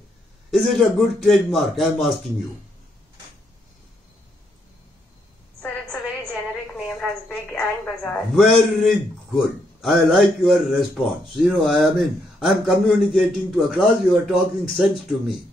Is it a good trademark? I am asking you. Sir, it's a very generic name, has Big and Bazaar. Very good. I like your response. You know, I, I mean, I am communicating to a class. You are talking sense to me.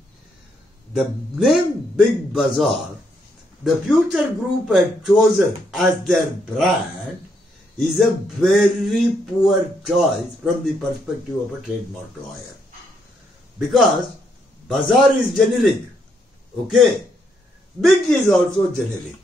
The name Big Bazaar, the future group had chosen as their brand is a very poor choice from the perspective of a trademark lawyer. Because Bazaar is generic. Okay. Big is also generic.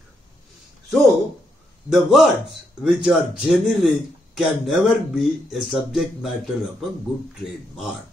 So, the words which are generic can never be a subject matter of a good trademark.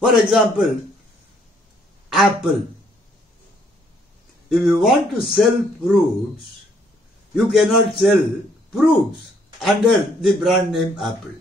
For example, apple. If you want to sell fruits, you cannot sell fruits under the brand name apple.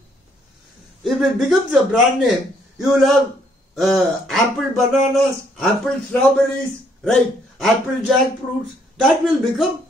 If it becomes a brand name, you will have uh, apple bananas, apple strawberries, right? Apple jackfruits. That will become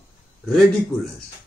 ridiculous.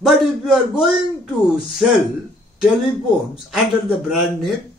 But if you are going to sell telephones under the brand name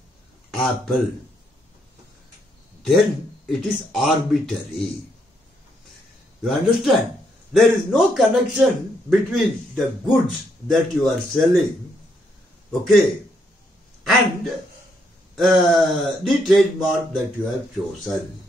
Apple, then it is arbitrary. You understand? There is no connection between the goods that you are selling, okay, and uh, the trademark that you have chosen.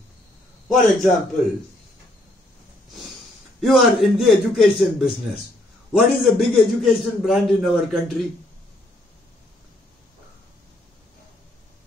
For example, you are in the education business. What is the big education brand in our country?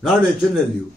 Not HNLU.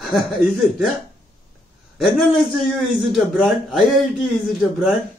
is it? Eh? NLSAU is it a brand? IIT is it a brand?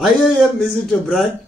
IIM is it a brand?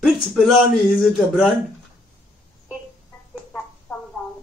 BITS Pilani is it a brand? It it has come down.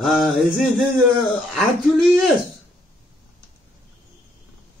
Uh, is it, uh, actually, yes.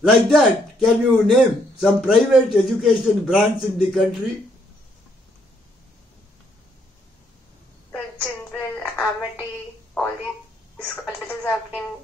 Like that, can you name some private education brands in the country? The Jindal, Amity, all these colleges have been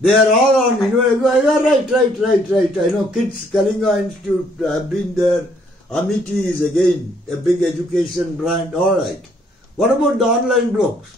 They are all on, you know, you are right, right, right, right. I know Kids Kalinga Institute have been there. Amity is again a big education brand, all right. What about the online blogs?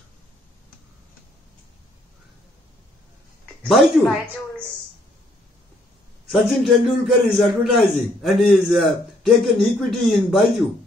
Byju. Byju's. Sachin Tendulkar is advertising and he is uh, taken equity in Byju.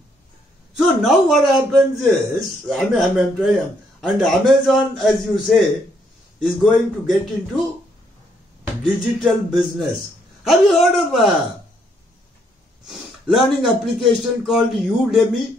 So now what happens is, I mean, I'm, I'm trying, and Amazon, as you say, is going to get into digital business. Have you heard of a learning application called Udemy?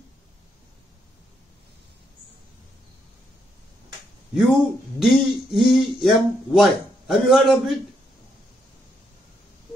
U D E M Y. Have you heard of it?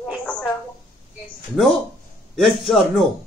Yes, sir. Yes. No? Yes or no?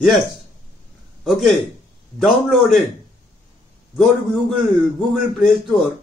Yes. Okay. Download it. Go to Google Google Play Store.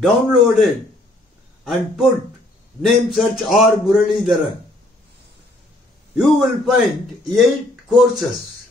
Download it and put name search R Muralidharan. You will find eight courses.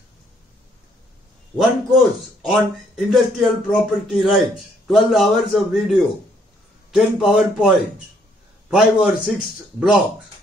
One course on industrial property rights, 12 hours of video, 10 PowerPoints, 5 or 6 blogs,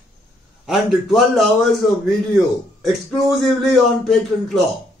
and 12 hours of video exclusively on patent law.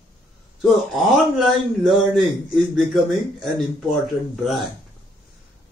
So online learning is becoming an important brand.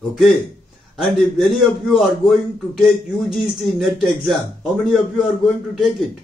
Okay. And if any of you are going to take UGC NET exam, how many of you are going to take it?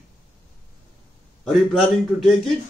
Are you planning to take it?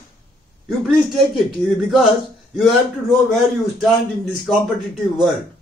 You please take it because you have to know where you stand in this competitive world.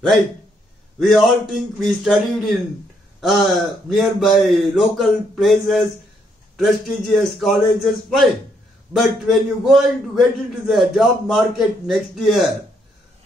Right? We all think we studied in uh, nearby local places, prestigious colleges, fine. But when you go to get into the job market next year,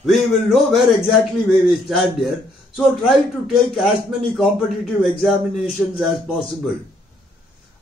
we will know where exactly we stand here. So try to take as many competitive examinations as possible.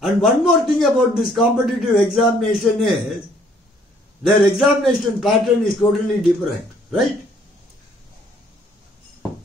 And one more thing about this competitive examination is their examination pattern is totally different, right?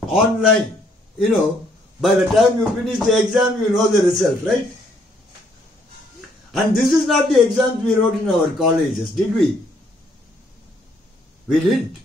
Online, you know, by the time you finish the exam, you know the result, right? And this is not the exams we wrote in our colleges, did we? We didn't.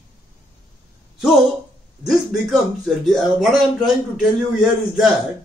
So, this becomes, uh, what I am trying to tell you here is that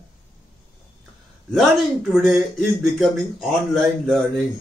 learning today is becoming online learning.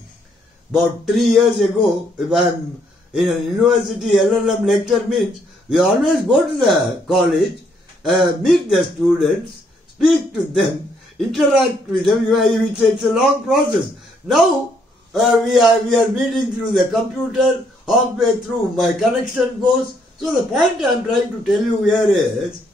About three years ago, if I am in a university LLM lecture means, we always go to the college, uh, meet the students, speak to them, interact with them, which it's a long process. Now, uh, we, are, we are meeting through the computer, halfway through my connection goes. So the point I am trying to tell you here is,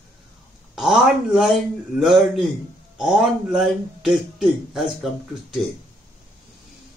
online learning, online testing has come to stay.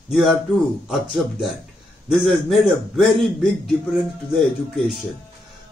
You have to accept that. This has made a very big difference to the education.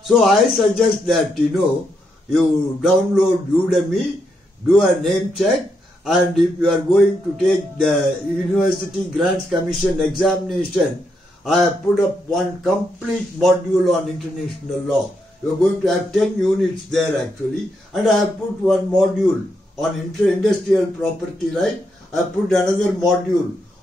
So I suggest that, you know, you download Udemy, do a name check, and if you are going to take the University Grants Commission examination, I have put up one complete module on international law. You are going to have 10 units there actually, and I have put one module on industrial property right. I have put another module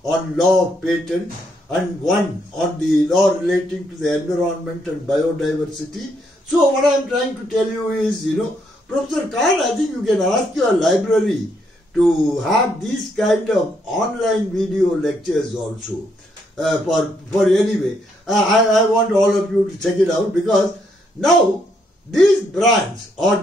on law of patent and one on the law relating to the environment and biodiversity. So what I am trying to tell you is, you know, Professor Khan, I think you can ask your library to have these kind of online video lectures also. Uh, for for anyway, uh, I, I want all of you to check it out because now these brands are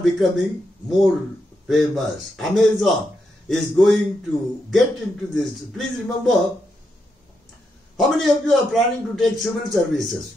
becoming more famous. Amazon is going to get into this. Please remember, how many of you are planning to take civil services?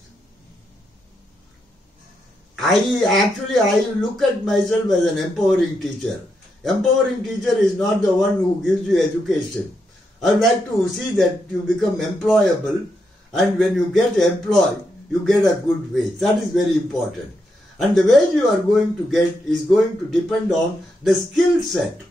I actually I look at myself as an empowering teacher. Empowering teacher is not the one who gives you education. I would like to see that you become employable and when you get employed, you get a good wage. That is very important. And the wage you are going to get is going to depend on the skill set.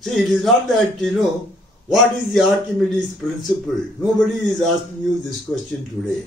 See, it is not that, you know, what is the Archimedes principle? Nobody is asking you this question today.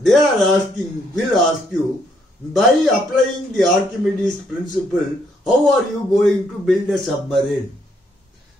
They are asking, will ask you, by applying the Archimedes principle, how are you going to build a submarine?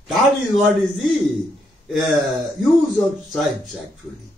That is what is the uh, use of science actually.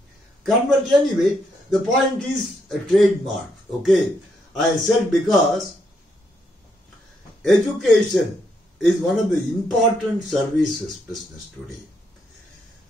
Convert anyway, the point is a trademark. Okay, I said because education is one of the important services business today,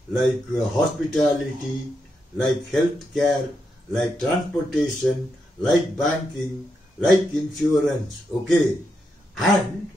like uh, hospitality, like healthcare, like transportation, like banking, like insurance. Okay, and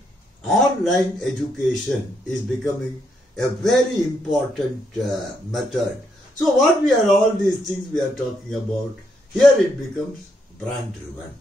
online education is becoming a very important uh, method. So what we are, all these things we are talking about, here it becomes brand driven.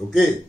Okay.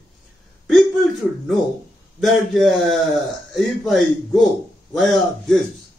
People should know that uh, if I go via this,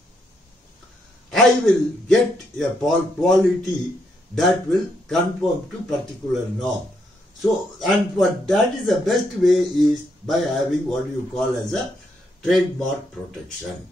I will get a quality that will conform to particular norm. So, and what that is the best way is by having what you call as a trademark protection.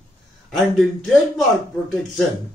And in trademark protection,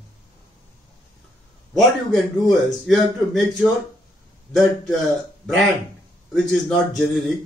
what you can do is you have to make sure that uh, brand which is not generic,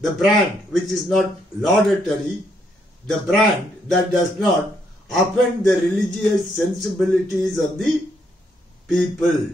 the brand which is not laudatory, the brand that does not offend the religious sensibilities of the people.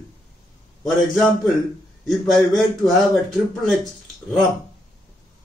For example, if I were to have a triple X rum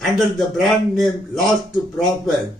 under the brand name Lost Prophet,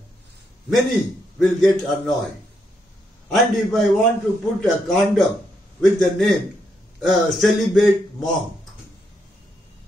many will get annoyed. And if I want to put a condom with the name uh, Celibate Monk,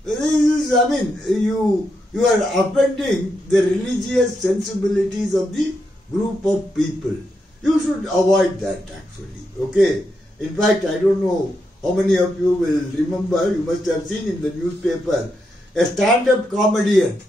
this is, I mean, you, you are offending the religious sensibilities of the group of people. You should avoid that actually, okay? In fact, I don't know how many of you will remember, you must have seen in the newspaper, a stand-up comedian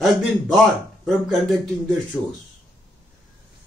has been barred from conducting the shows.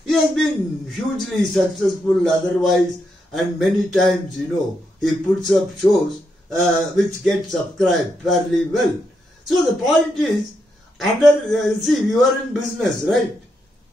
He has been hugely successful otherwise and many times, you know, he puts up shows uh, which get subscribed fairly well. So the point is, under, uh, see, you are in business, right?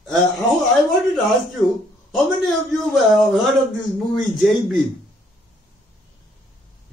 Uh, how, I wanted to ask you, how many of you have heard of this movie Jai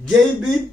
Bhim?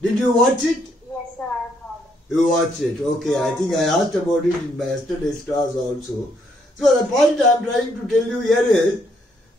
Did you watch it? Yes, sir, I have heard. You watched it. Okay, I think I asked about it in my yesterday's class also. So the point I am trying to tell you here is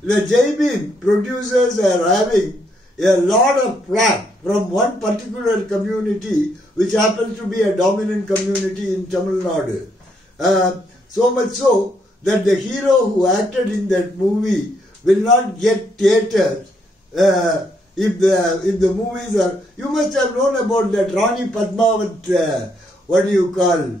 the JB producers are having a lot of flack from one particular community which happens to be a dominant community in Tamil Nadu. Uh, so much so that the hero who acted in that movie will not get theatres uh, if the if the movies are. You must have known about that Rani Padmavat. Uh, what do you call?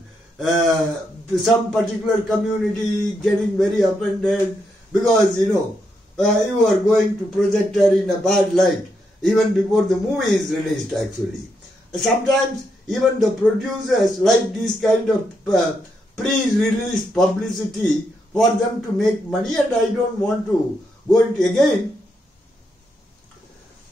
Uh, some particular community getting very offended because you know uh, you are going to project her in a bad light even before the movie is released. Actually, sometimes even the producers like this kind of uh, pre-release publicity for them to make money, and I don't want to go into again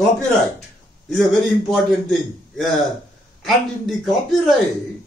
copyright is a very important thing. Uh, and in the copyright,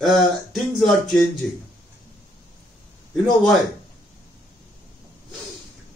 uh, things are changing. You know why?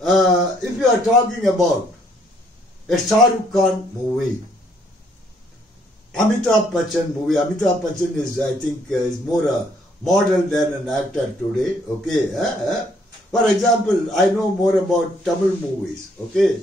Uh, if you are talking about a Shah Rukh Khan movie, Amitabh Bachchan movie, Amitabh Bachchan is, I think, uh, is more a model than an actor today. Okay. eh, eh? For example, I know more about Tamil movies. Okay.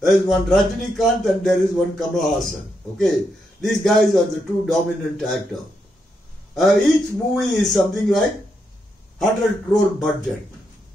There is one Rajinikanth and there is one Kamal Haasan. Okay, these guys are the two dominant actors. Uh, each movie is something like 100 crore budget.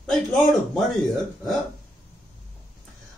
Right, lot of money here. Huh?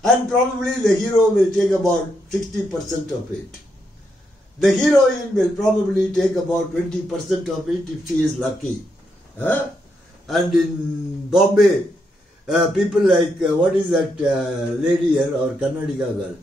And probably the hero will take about 60% of it. The heroine will probably take about 20% of it if she is lucky. Huh? And in Bombay, uh, people like, uh, what is that uh, lady here, or Kannadiga girl?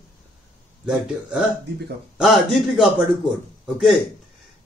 That, uh, Deepika. Ah, Deepika Padukone. Okay.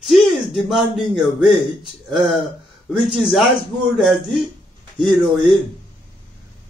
She is demanding a wage uh, which is as good as the heroine.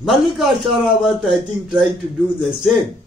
Mallika Sherawat, I think, tried to do the same.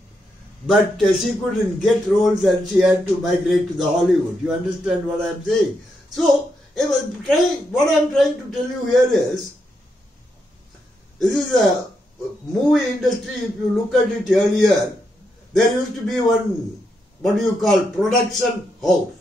But uh, she couldn't get roles and she had to migrate to the Hollywood. You understand what I'm saying? So, was trying, what I'm trying to tell you here is, this is a movie industry, if you look at it earlier, there used to be one, what do you call, production house.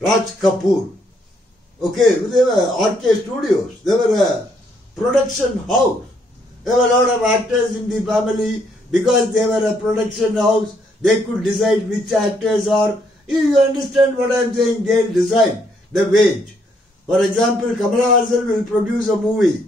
Raj Kapoor. Okay, they were RK Studios. They were a production house. There were a lot of actors in the family. Because they were a production house, they could decide which actors are. If you understand what I am saying? They'll decide the wage. For example, Kamal Haasan will produce a movie.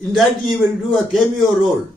In that he will do a cameo role.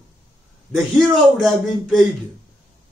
The hero would have been paid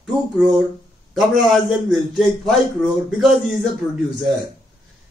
2 crore. Kamal Haasan will take 5 crore because he is a producer.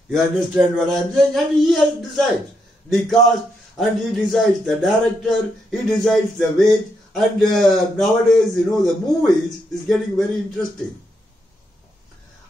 You understand what I am saying? And he has decides the cast and he decides the director, he decides the wage and uh, nowadays, you know, the movies is getting very interesting.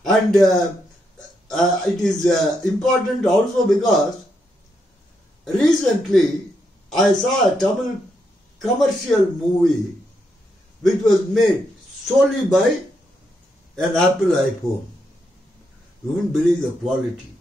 And uh, uh, it is uh, important also because recently I saw a Tamil commercial movie which was made solely by an Apple iPhone. You wouldn't believe the quality.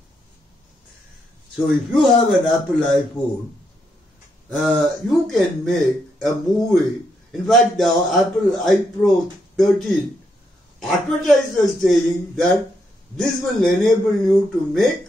So if you have an Apple iPhone, uh, you can make a movie. In fact, the Apple iPro 13 advertises saying that this will enable you to make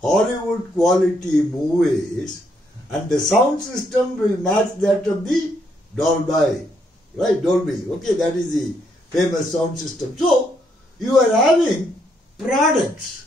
Hollywood quality movies and the sound system will match that of the Dolby. Right, Dolby. Okay, that is the famous sound system. So, you are having products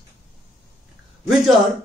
which are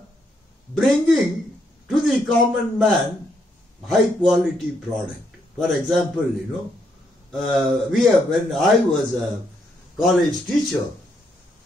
bringing to the common man high quality product. For example, you know, uh, we have, when I was a college teacher,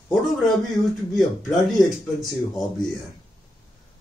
photography used to be a bloody expensive hobby here.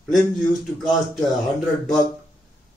Films used to cost a hundred buck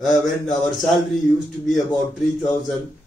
uh, when our salary used to be about three thousand,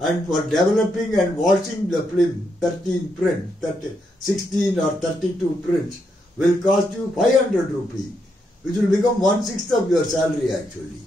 and for developing and washing the film, thirteen print, 30, 16 or thirty-two prints will cost you five hundred rupee, which will become one sixth of your salary actually.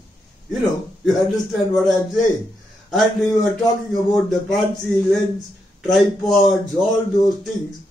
You know, you understand what I am saying. And you are talking about the fancy lens, tripods, all those things.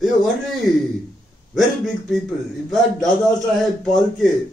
You only very big people. In fact, Dada Phalke,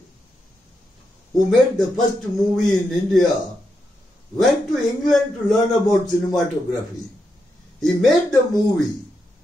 who made the first movie in India, went to England to learn about cinematography. He made the movie,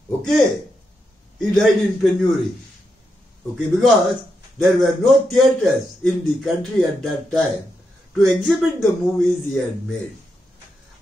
okay? He died in penury, okay? Because there were no theatres in the country at that time to exhibit the movies he had made.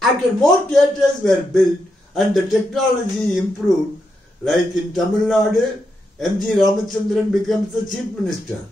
After more theatres were built and the technology improved, like in Tamil Nadu, M.G. Ramachandran becomes the chief minister,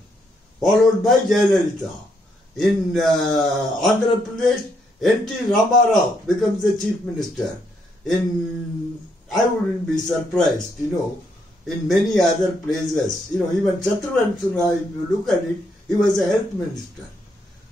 followed by Jayalalitha. In uh, Andhra Pradesh, N.T. Ramarao becomes the chief minister. In, I wouldn't be surprised, you know, in many other places, you know, even Shatrughan Sinha, if you look at it, he was a health minister.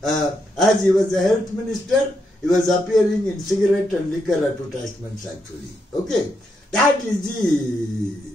Uh, as he was a health minister, he was appearing in cigarette and liquor advertisements actually. Okay, that is the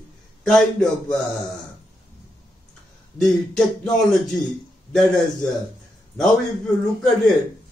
kind of uh, the technology that has. Uh, now, if you look at it,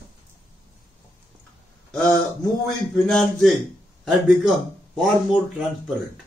uh, movie financing had become far more transparent.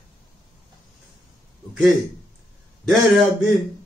Okay, there have been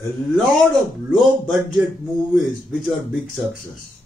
a lot of low budget movies which are big success.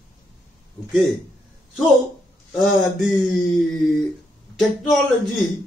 Okay, so uh, the technology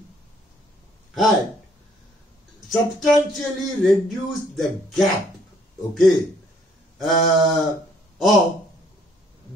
had substantially reduce the gap, okay, uh, of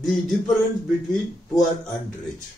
the difference between poor and rich.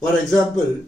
For example,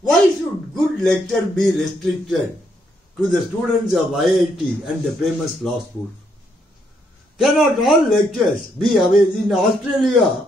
why should good lecture be restricted to the students of IIT and the famous law school? Cannot all lectures be available? In Australia,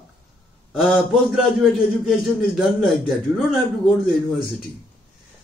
uh, postgraduate education is done like that. You don't have to go to the university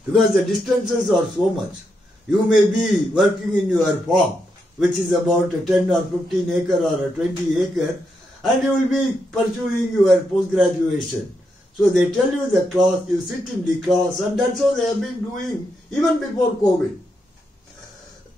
because the distances are so much. You may be working in your farm, which is about a 10 or 15 acre or a 20 acre, and you will be pursuing your post graduation. So they tell you the class, you sit in the class, and that's how they have been doing even before COVID.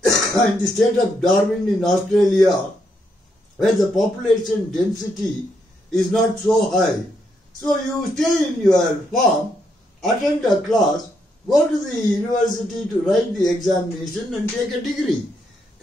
in the state of Darwin in Australia, where the population density is not so high, so you stay in your farm, attend a class, go to the university to write the examination and take a degree.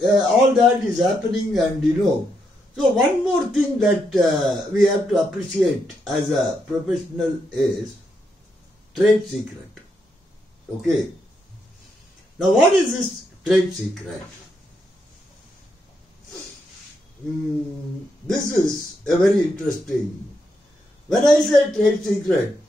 Uh, all that is happening, and you know. So, one more thing that uh, we have to appreciate as a professional is trade secret. Okay. Now, what is this trade secret? Mm, this is a very interesting. When I say trade secret,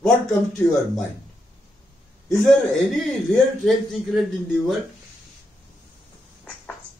what comes to your mind? Is there any real trade secret in the world?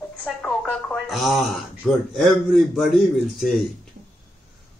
It's a Coca-Cola. Ah, good. Everybody will say it.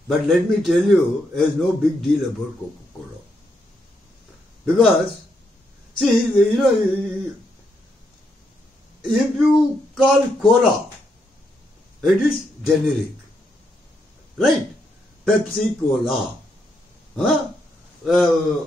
But let me tell you, there's no big deal about Coca-Cola. Because, see, you know, if you call cola, it is generic. Right? Pepsi Cola. Huh? Uh,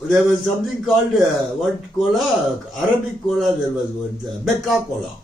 there was something called, uh, what cola? Arabic cola, there was one, uh, Mecca Cola.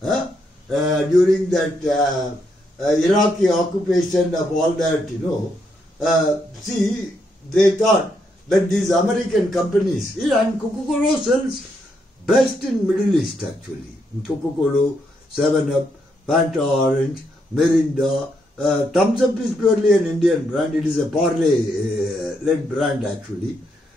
Huh? Uh, during that uh, uh, Iraqi occupation of all that, you know, uh, see, they thought that these American companies, and Coca-Cola sells best in Middle East actually. Coca-Cola, 7-Up, Fanta Orange, Mirinda, uh, Thums Up is purely an Indian brand. It is a Parle-led brand actually.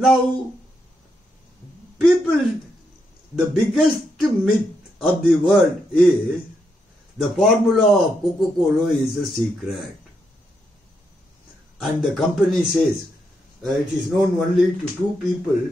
Now, people, the biggest myth of the world is the formula of Coca-Cola is a secret. And the company says uh, it is known only to two people.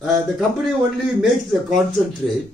Uh, the company only makes the concentrate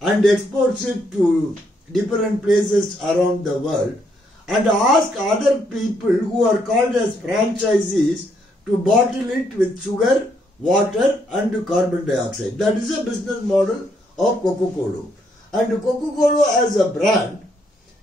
and exports it to different places around the world and ask other people who are called as franchisees to bottle it with sugar, water and carbon dioxide. That is a business model of Coca-Cola. And Coca-Cola as a brand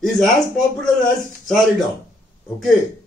is as popular as Saridon. Okay.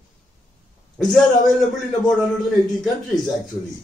Which are available in about 180 countries actually.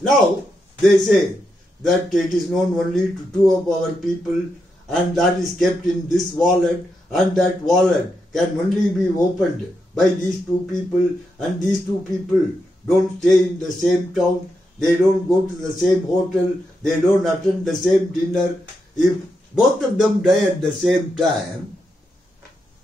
Now, they say that it is known only to two of our people and that is kept in this wallet and that wallet can only be opened by these two people and these two people don't stay in the same town, they don't go to the same hotel, they don't attend the same dinner. If both of them die at the same time,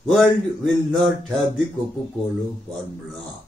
world will not have the Coca-Cola formula.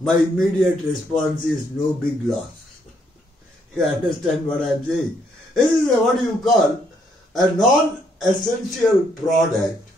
My immediate response is no big loss. You understand what I'm saying? This is what you call a non-essential product.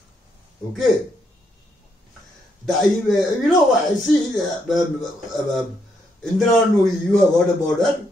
Okay? The, you know, I see uh, um, um, Indira Nooyi, you have heard about her?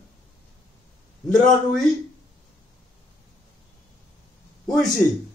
Indira Nooyi? Who is she?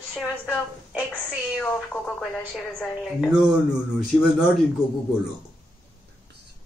She was the ex-CEO of Coca-Cola. She resigned later. No, no, no. She was not in Coca-Cola.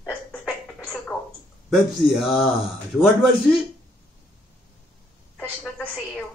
PepsiCo. Pepsi, ah. So what was she? She was the CEO.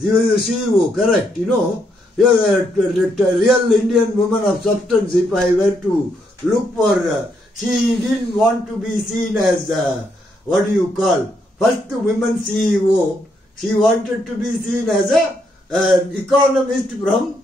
She was the CEO, correct. You know, she was a, a- a real Indian woman of substance. If I were to look for her, she didn't want to be seen as, uh, what do you call, first women CEO. She wanted to be seen as a an economist from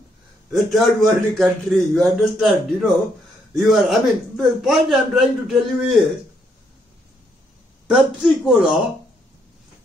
the third world country. You understand? You know, you are. I mean, the point I am trying to tell you is, Pepsi Cola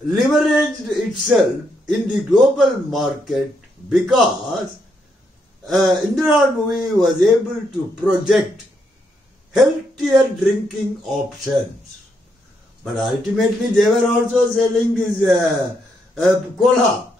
leveraged itself in the global market because uh, Indira Nooyi was able to project healthier drinking options. But ultimately, they were also selling this uh, uh, cola.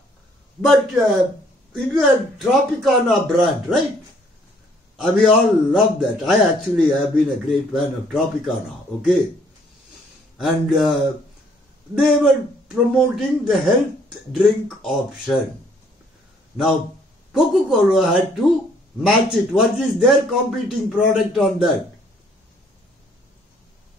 But uh, if you are Tropicana brand, right? Uh, we all love that. I actually have been a great fan of Tropicana, okay? And uh, they were promoting the health drink option. Now, Coca Cola had to match it. What is their competing product on that?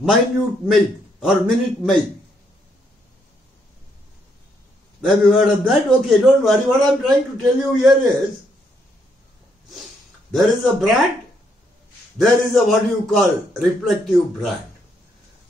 Minute milk or minute milk. Have you heard of that? Okay, don't worry. What I'm trying to tell you here is there is a brand, there is a what you call reflective brand.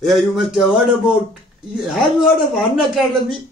Yeah, you must have heard about. Have you heard of Unacademy?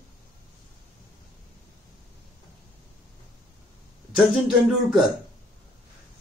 Sachin Tendulkar.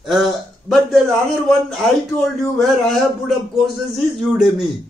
Uh, but the other one I told you where I have put up courses is Udemy.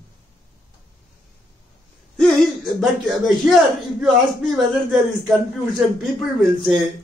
See, but here, if you ask me whether there is confusion, people will say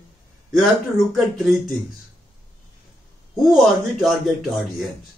you have to look at three things. Who are the target audience?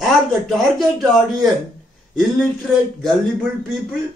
Are the target audience illiterate, gullible people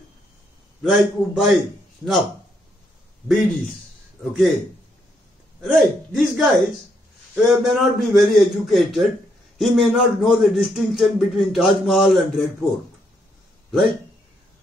like who buy snuff, beedies, okay? Right, these guys uh, may not be very educated. He may not know the distinction between Taj Mahal and Red Fort, right?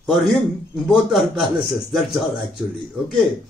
For him, both are palaces. That's all actually. Okay.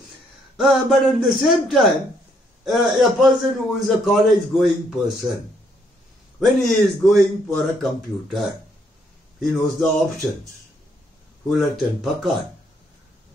Uh, but at the same time, uh, a person who is a college going person, when he is going for a computer, he knows the options. And Packard,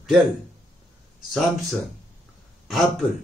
Dell, Samsung, Apple.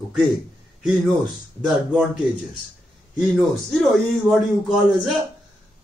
Okay. He knows the advantages. He knows, you know, he is what you call as a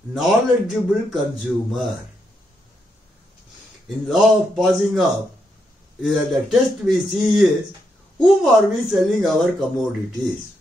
knowledgeable consumer in law of passing up, the test we see is whom are we selling our commodities?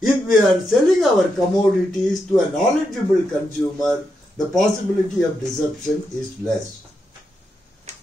If we are selling our commodities to a knowledgeable consumer, the possibility of deception is less.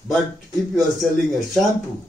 But if you are selling a shampoo,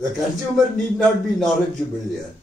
the consumer need not be knowledgeable here.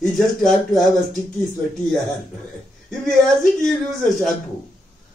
He just have to have a sticky, sweaty hand. if he has it, he'll use a shampoo.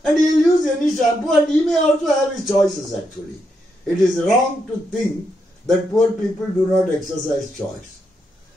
And he'll use any shampoo and he may also have his choices actually. It is wrong to think that poor people do not exercise choice.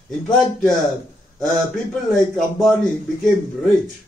In fact, uh, uh, people like Ambani became rich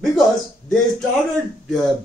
because they started uh,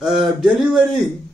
uh, delivering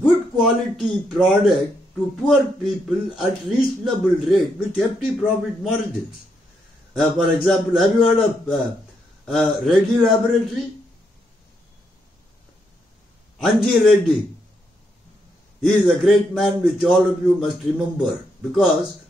good quality product to poor people at reasonable rate with hefty profit margins. Uh, for example, have you heard of uh, uh, Reddy Laboratory? Anji Reddy. He is a great man which all of you must remember because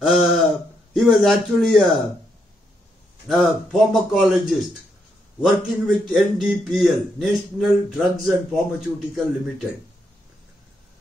uh, he was actually a, a pharmacologist working with NDPL, National Drugs and Pharmaceutical Limited.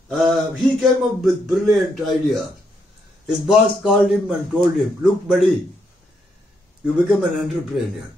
Uh, he came up with brilliant ideas. His boss called him and told him, look buddy, you become an entrepreneur.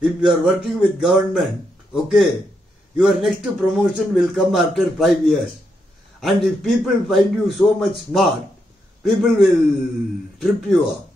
If you are working with government, okay, your next promotion will come after five years. And if people find you so much smart, people will trip you up.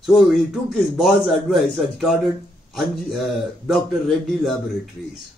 So he took his boss' advice and started uh, Dr. Reddy Laboratories.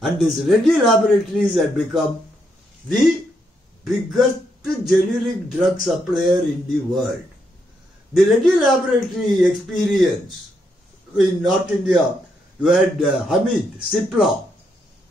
And this Reddy Laboratories had become the biggest generic drug supplier in the world. The Reddy Laboratory experience in North India, you had uh, Hamid, Cipla,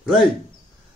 right?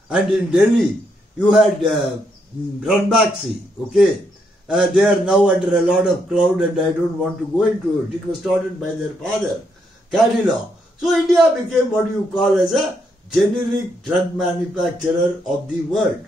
And in Delhi, you had uh, Ranbaxy, okay? Uh, they are now under a lot of cloud and I don't want to go into it. It was started by their father, Cadila. So India became what you call as a generic drug manufacturer of the world.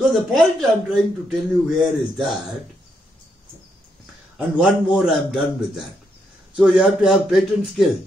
So the point I am trying to tell you here is that, and one more I am done with that. So you have to have patent skill,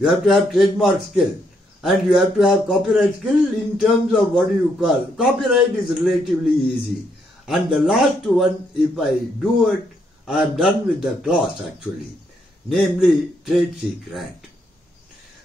you have to have trademark skill, and you have to have copyright skill in terms of what do you call. Copyright is relatively easy. And the last one, if I do it, I am done with the clause actually, namely trade secret.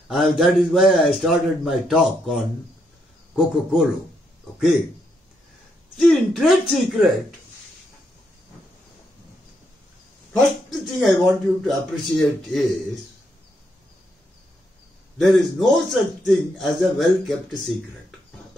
Uh, that is why I started my talk on Coca-Cola. Okay. In trade secret, first thing I want you to appreciate is there is no such thing as a well kept secret.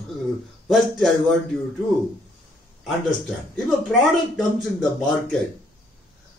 First, I want you to understand. If a product comes in the market,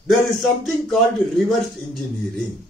there is something called reverse engineering.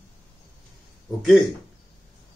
Okay.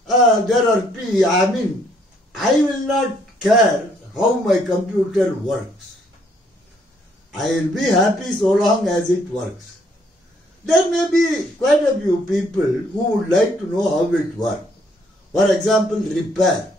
Uh, there are, I mean, I will not care how my computer works. I will be happy so long as it works. There may be quite a few people who would like to know how it works. For example, repair.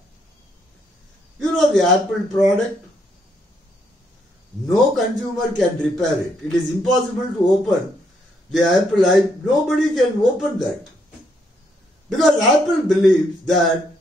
You know the Apple product? No consumer can repair it. It is impossible to open the Apple i. Nobody can open that. Because Apple believes that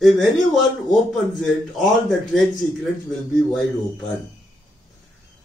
if anyone opens it, all the trade secrets will be wide open.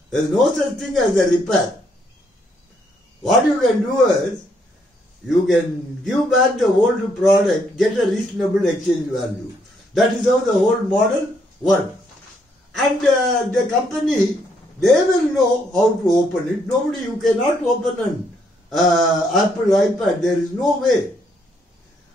There is no such thing as a repair. What you can do is, you can give back the old product, get a reasonable exchange value. That is how the whole model works. And uh, the company, they will know how to open it. Nobody, you cannot open an uh, Apple iPad. There is no way.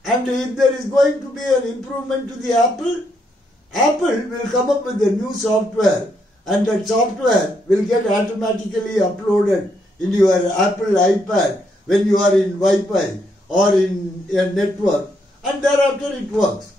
And if there is going to be an improvement to the Apple, Apple will come up with a new software and that software will get automatically uploaded in your Apple iPad when you are in Wi-Fi or in a network and thereafter it works.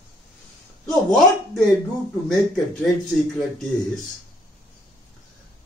So what they do to make a trade secret is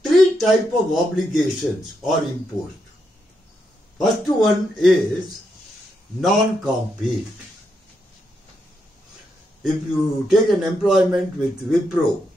three type of obligations are imposed. First one is non-compete. If you take an employment with Wipro,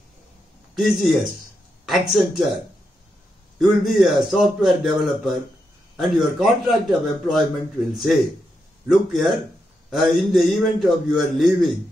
TCS, Accenture, you will be a software developer and your contract of employment will say, look here, uh, in the event of your leaving,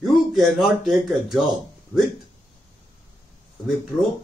you cannot take a job with Wipro,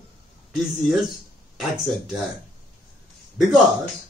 TCS, Accenture. Because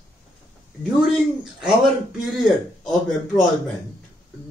during our period of employment,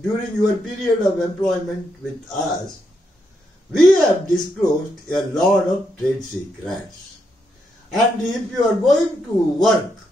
during your period of employment with us, we have disclosed a lot of trade secrets. And if you are going to work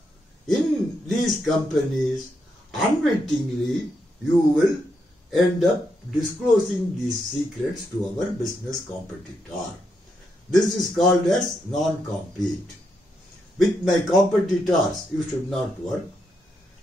in these companies, unwittingly, you will end up disclosing these secrets to our business competitor. This is called as non-compete. With my competitors, you should not work.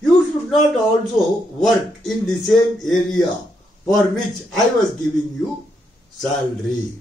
You should not also work in the same area for which I was giving you salary.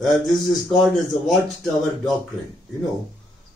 Uh, this is called as the watchtower doctrine. You know,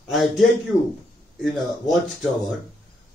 I take you in a watchtower.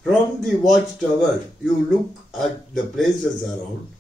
From the watchtower, you look at the places around,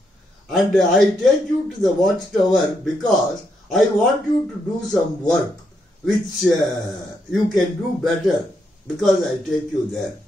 and I take you to the watchtower because I want you to do some work which uh, you can do better because I take you there.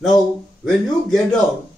Now, when you get out,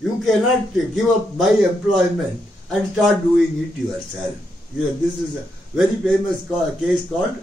you cannot give up my employment and start doing it yourself. You know, this is a very famous ca- case called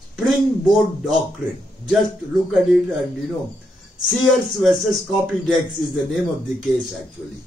Springboard Doctrine. Just look at it and you know, Seager versus Copydex is the name of the case actually.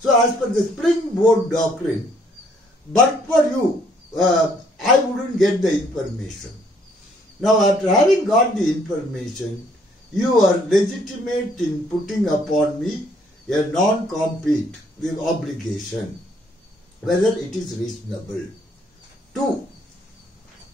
So as per the Springboard Doctrine, but for you, uh, I wouldn't get the information. Now after having got the information, you are legitimate in putting upon me a non-compete with obligation, whether it is reasonable. Two,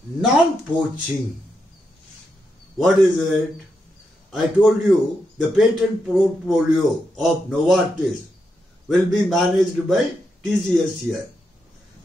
non-poaching. What is it? I told you the patent portfolio of Novartis will be managed by TCS here.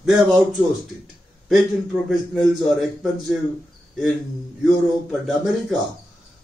They have outsourced it. Patent professionals are expensive in Europe and America.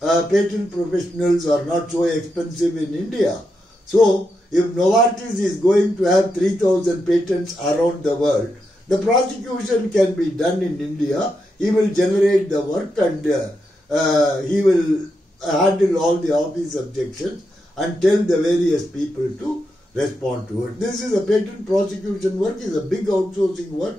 Uh, patent professionals are not so expensive in India. So, if Novartis is going to have 3000 patents around the world, the prosecution can be done in India. He will generate the work and uh, uh, he will handle all the office objections and tell the various people to respond to it. This is a patent prosecution work, is a big outsourcing work.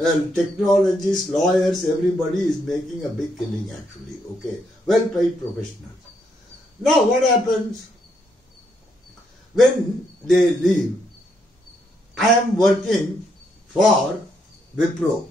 Uh, technologists, lawyers, everybody is making a big killing actually. Okay, well paid professionals. Now, what happens? When they leave, I am working for Wipro.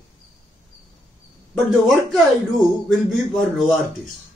But the work I do will be for Novartis.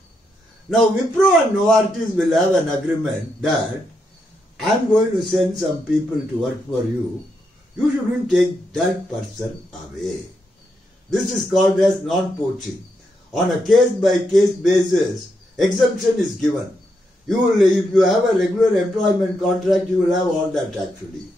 Now, Wipro and Novartis will have an agreement that I am going to send some people to work for you. You shouldn't take that person away. This is called as non-poaching. On a case-by-case basis, exemption is given. You will, if you have a regular employment contract, you will have all that actually.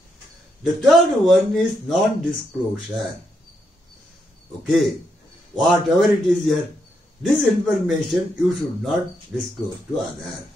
The third one is non-disclosure. Okay, whatever it is here, this information you should not disclose to other.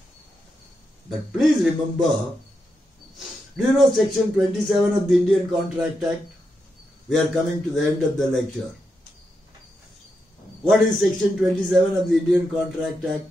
But please remember, do you know section 27 of the Indian Contract Act? We are coming to the end of the lecture. What is section 27 of the Indian Contract Act?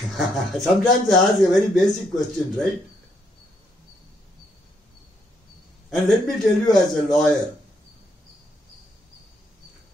Sometimes I ask a very basic question, right? And let me tell you as a lawyer,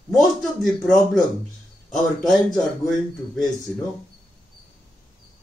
most of the problems our clients are going to face, you know,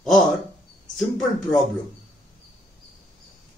are simple problem.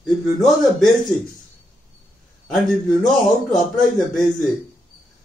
If you know the basics and if you know how to apply the basic,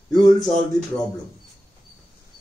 you will solve the problem.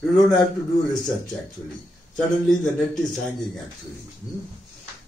You don't have to do research actually. Suddenly the net is hanging actually. Hmm?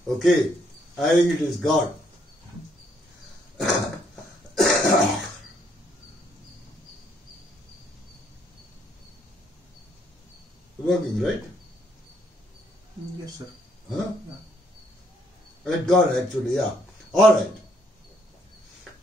Okay, I think it is God. Working, right? Yes, sir. Huh? Yeah. It got actually, yeah. All right.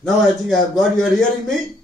Now I think I have got. You are hearing me?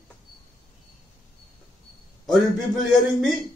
Are you people hearing me?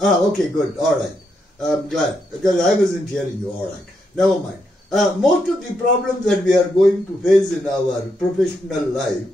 Ah, okay, good. All right. I'm glad because I wasn't hearing you. All right. Never mind. Uh, most of the problems that we are going to face in our professional life,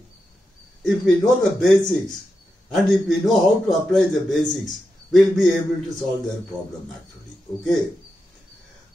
if we know the basics and if we know how to apply the basics, we'll be able to solve their problem actually. Okay.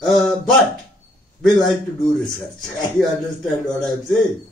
Uh, but we like to do research. you understand what I'm saying?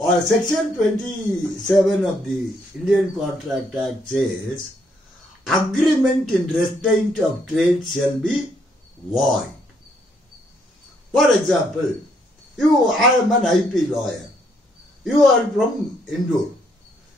Uh, Section 27 of the Indian Contract Act says agreement in restraint of trade shall be void. For example, you, I am an IP lawyer. You are from Indore.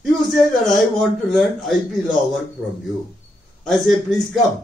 You say that I want to learn IP law work from you. I say, please come.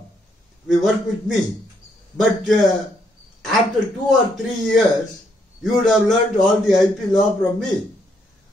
We work with me. But uh, after two or three years, you would have learned all the IP law from me.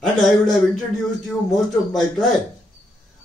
And I would have introduced you most of my clients.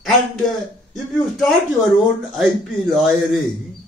And uh, if you start your own IP lawyering,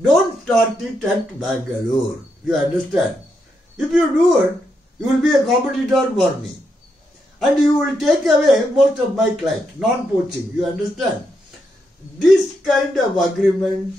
don't start it at Bangalore. You understand? If you do it, you will be a competitor for me. And you will take away most of my clients, non-poaching. You understand? This kind of agreement,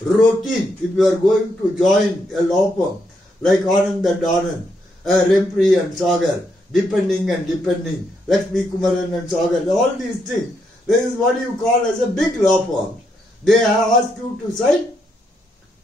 routine, if you are going to join a law firm like Anand and Anand, uh, Remfry and Sagar, De Penning and De Penning, Lakshmi Kumaran and Sagar, all these things, this is what you call as a big law firm. They ask you to sign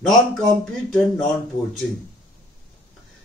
non-compete and non-poaching.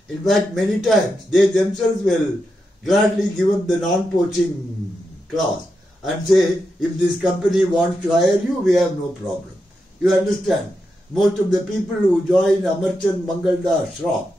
In fact, many times they themselves will gladly give up the non-poaching clause and say, if this company wants to hire you, we have no problem. You understand? Most of the people who join Amarchand Mangaldas shop,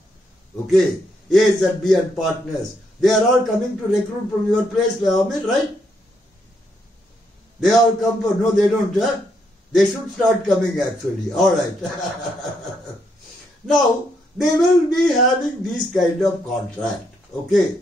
okay, A and B and partners, they are all coming to recruit from your place, Amir, right? They all come for, no, they don't, huh? They should start coming actually. All right. now, they will be having this kind of contract. Okay.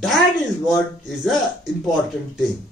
That is what is a important thing.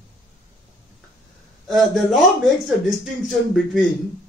Uh, the law makes a distinction between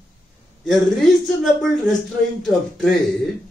a reasonable restraint of trade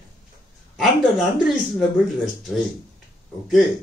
and an unreasonable restraint. Okay.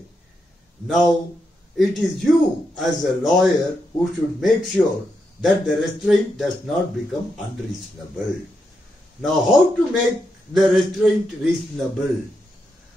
Now, it is you as a lawyer who should make sure that the restraint does not become unreasonable. Now, how to make the restraint reasonable?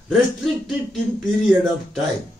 Restrict it in period of time.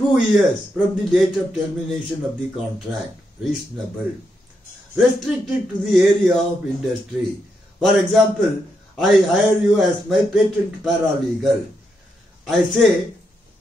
Two years from the date of termination of the contract. Reasonable. restricted to the area of industry. For example, I hire you as my patent paralegal. I say,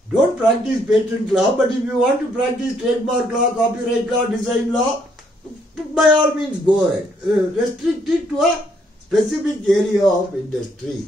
don't practice patent law, but if you want to practice trademark law, copyright law, design law, by all means go ahead. Uh, restrict it to a specific area of industry.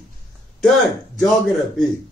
Third, geography.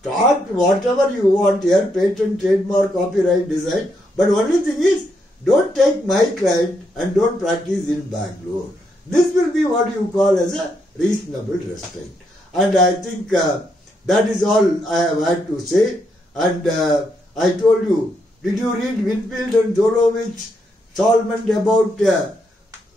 Start whatever you want here, patent, trademark, copyright, design. But only thing is, don't take my client and don't practice in Bangalore. This will be what you call as a reasonable restraint. And I think uh, that is all I have had to say. And uh, I told you. Did you read Winfield and Jolowicz Salmond about uh,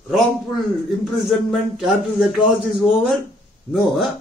wrongful imprisonment after the clause is over? No, huh?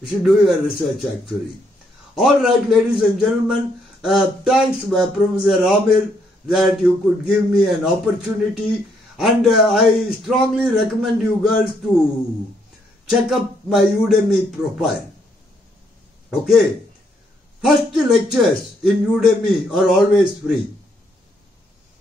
You should do your research actually. All right, ladies and gentlemen, uh, thanks, uh, Professor Amir, that you could give me an opportunity. And uh, I strongly recommend you girls to check up my Udemy profile. Okay. First lectures in Udemy are always free.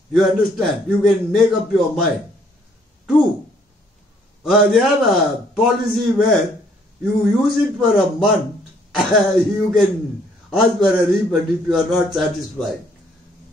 You understand? You can make up your mind. Two, uh, they have a policy where you use it for a month, you can ask for a refund if you are not satisfied.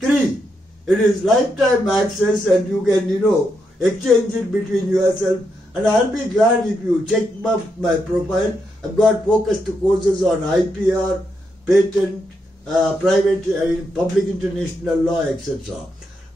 Three, it is lifetime access and you can, you know, exchange it between yourself. And I'll be glad if you check my, my profile. I've got focused courses on IPR, patent, uh, private, uh, public international law, etc.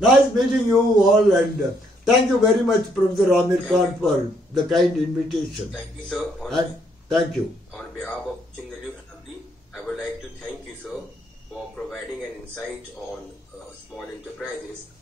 Nice meeting you all and uh, thank you very much, Professor Amir Khan, for the kind invitation. Thank you, sir. Thank you. on behalf of HNLU family, I would like to thank you, sir, for providing an insight on uh, small enterprises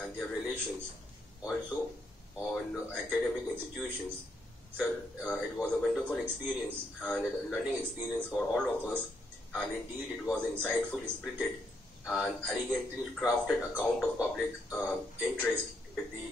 and their relations. Also, on academic institutions. Sir, uh, it was a wonderful experience and a learning experience for all of us. And indeed, it was insightful, spirited and elegantly crafted account of public uh, interest with the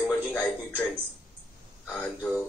emerging IP trends. And uh,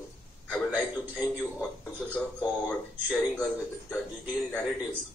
I would like to thank you also, sir, for sharing us with the detailed narratives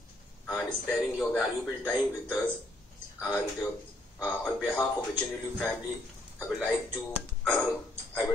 and sparing your valuable time with us. And uh, on behalf of the HNLU family, I would like to, I would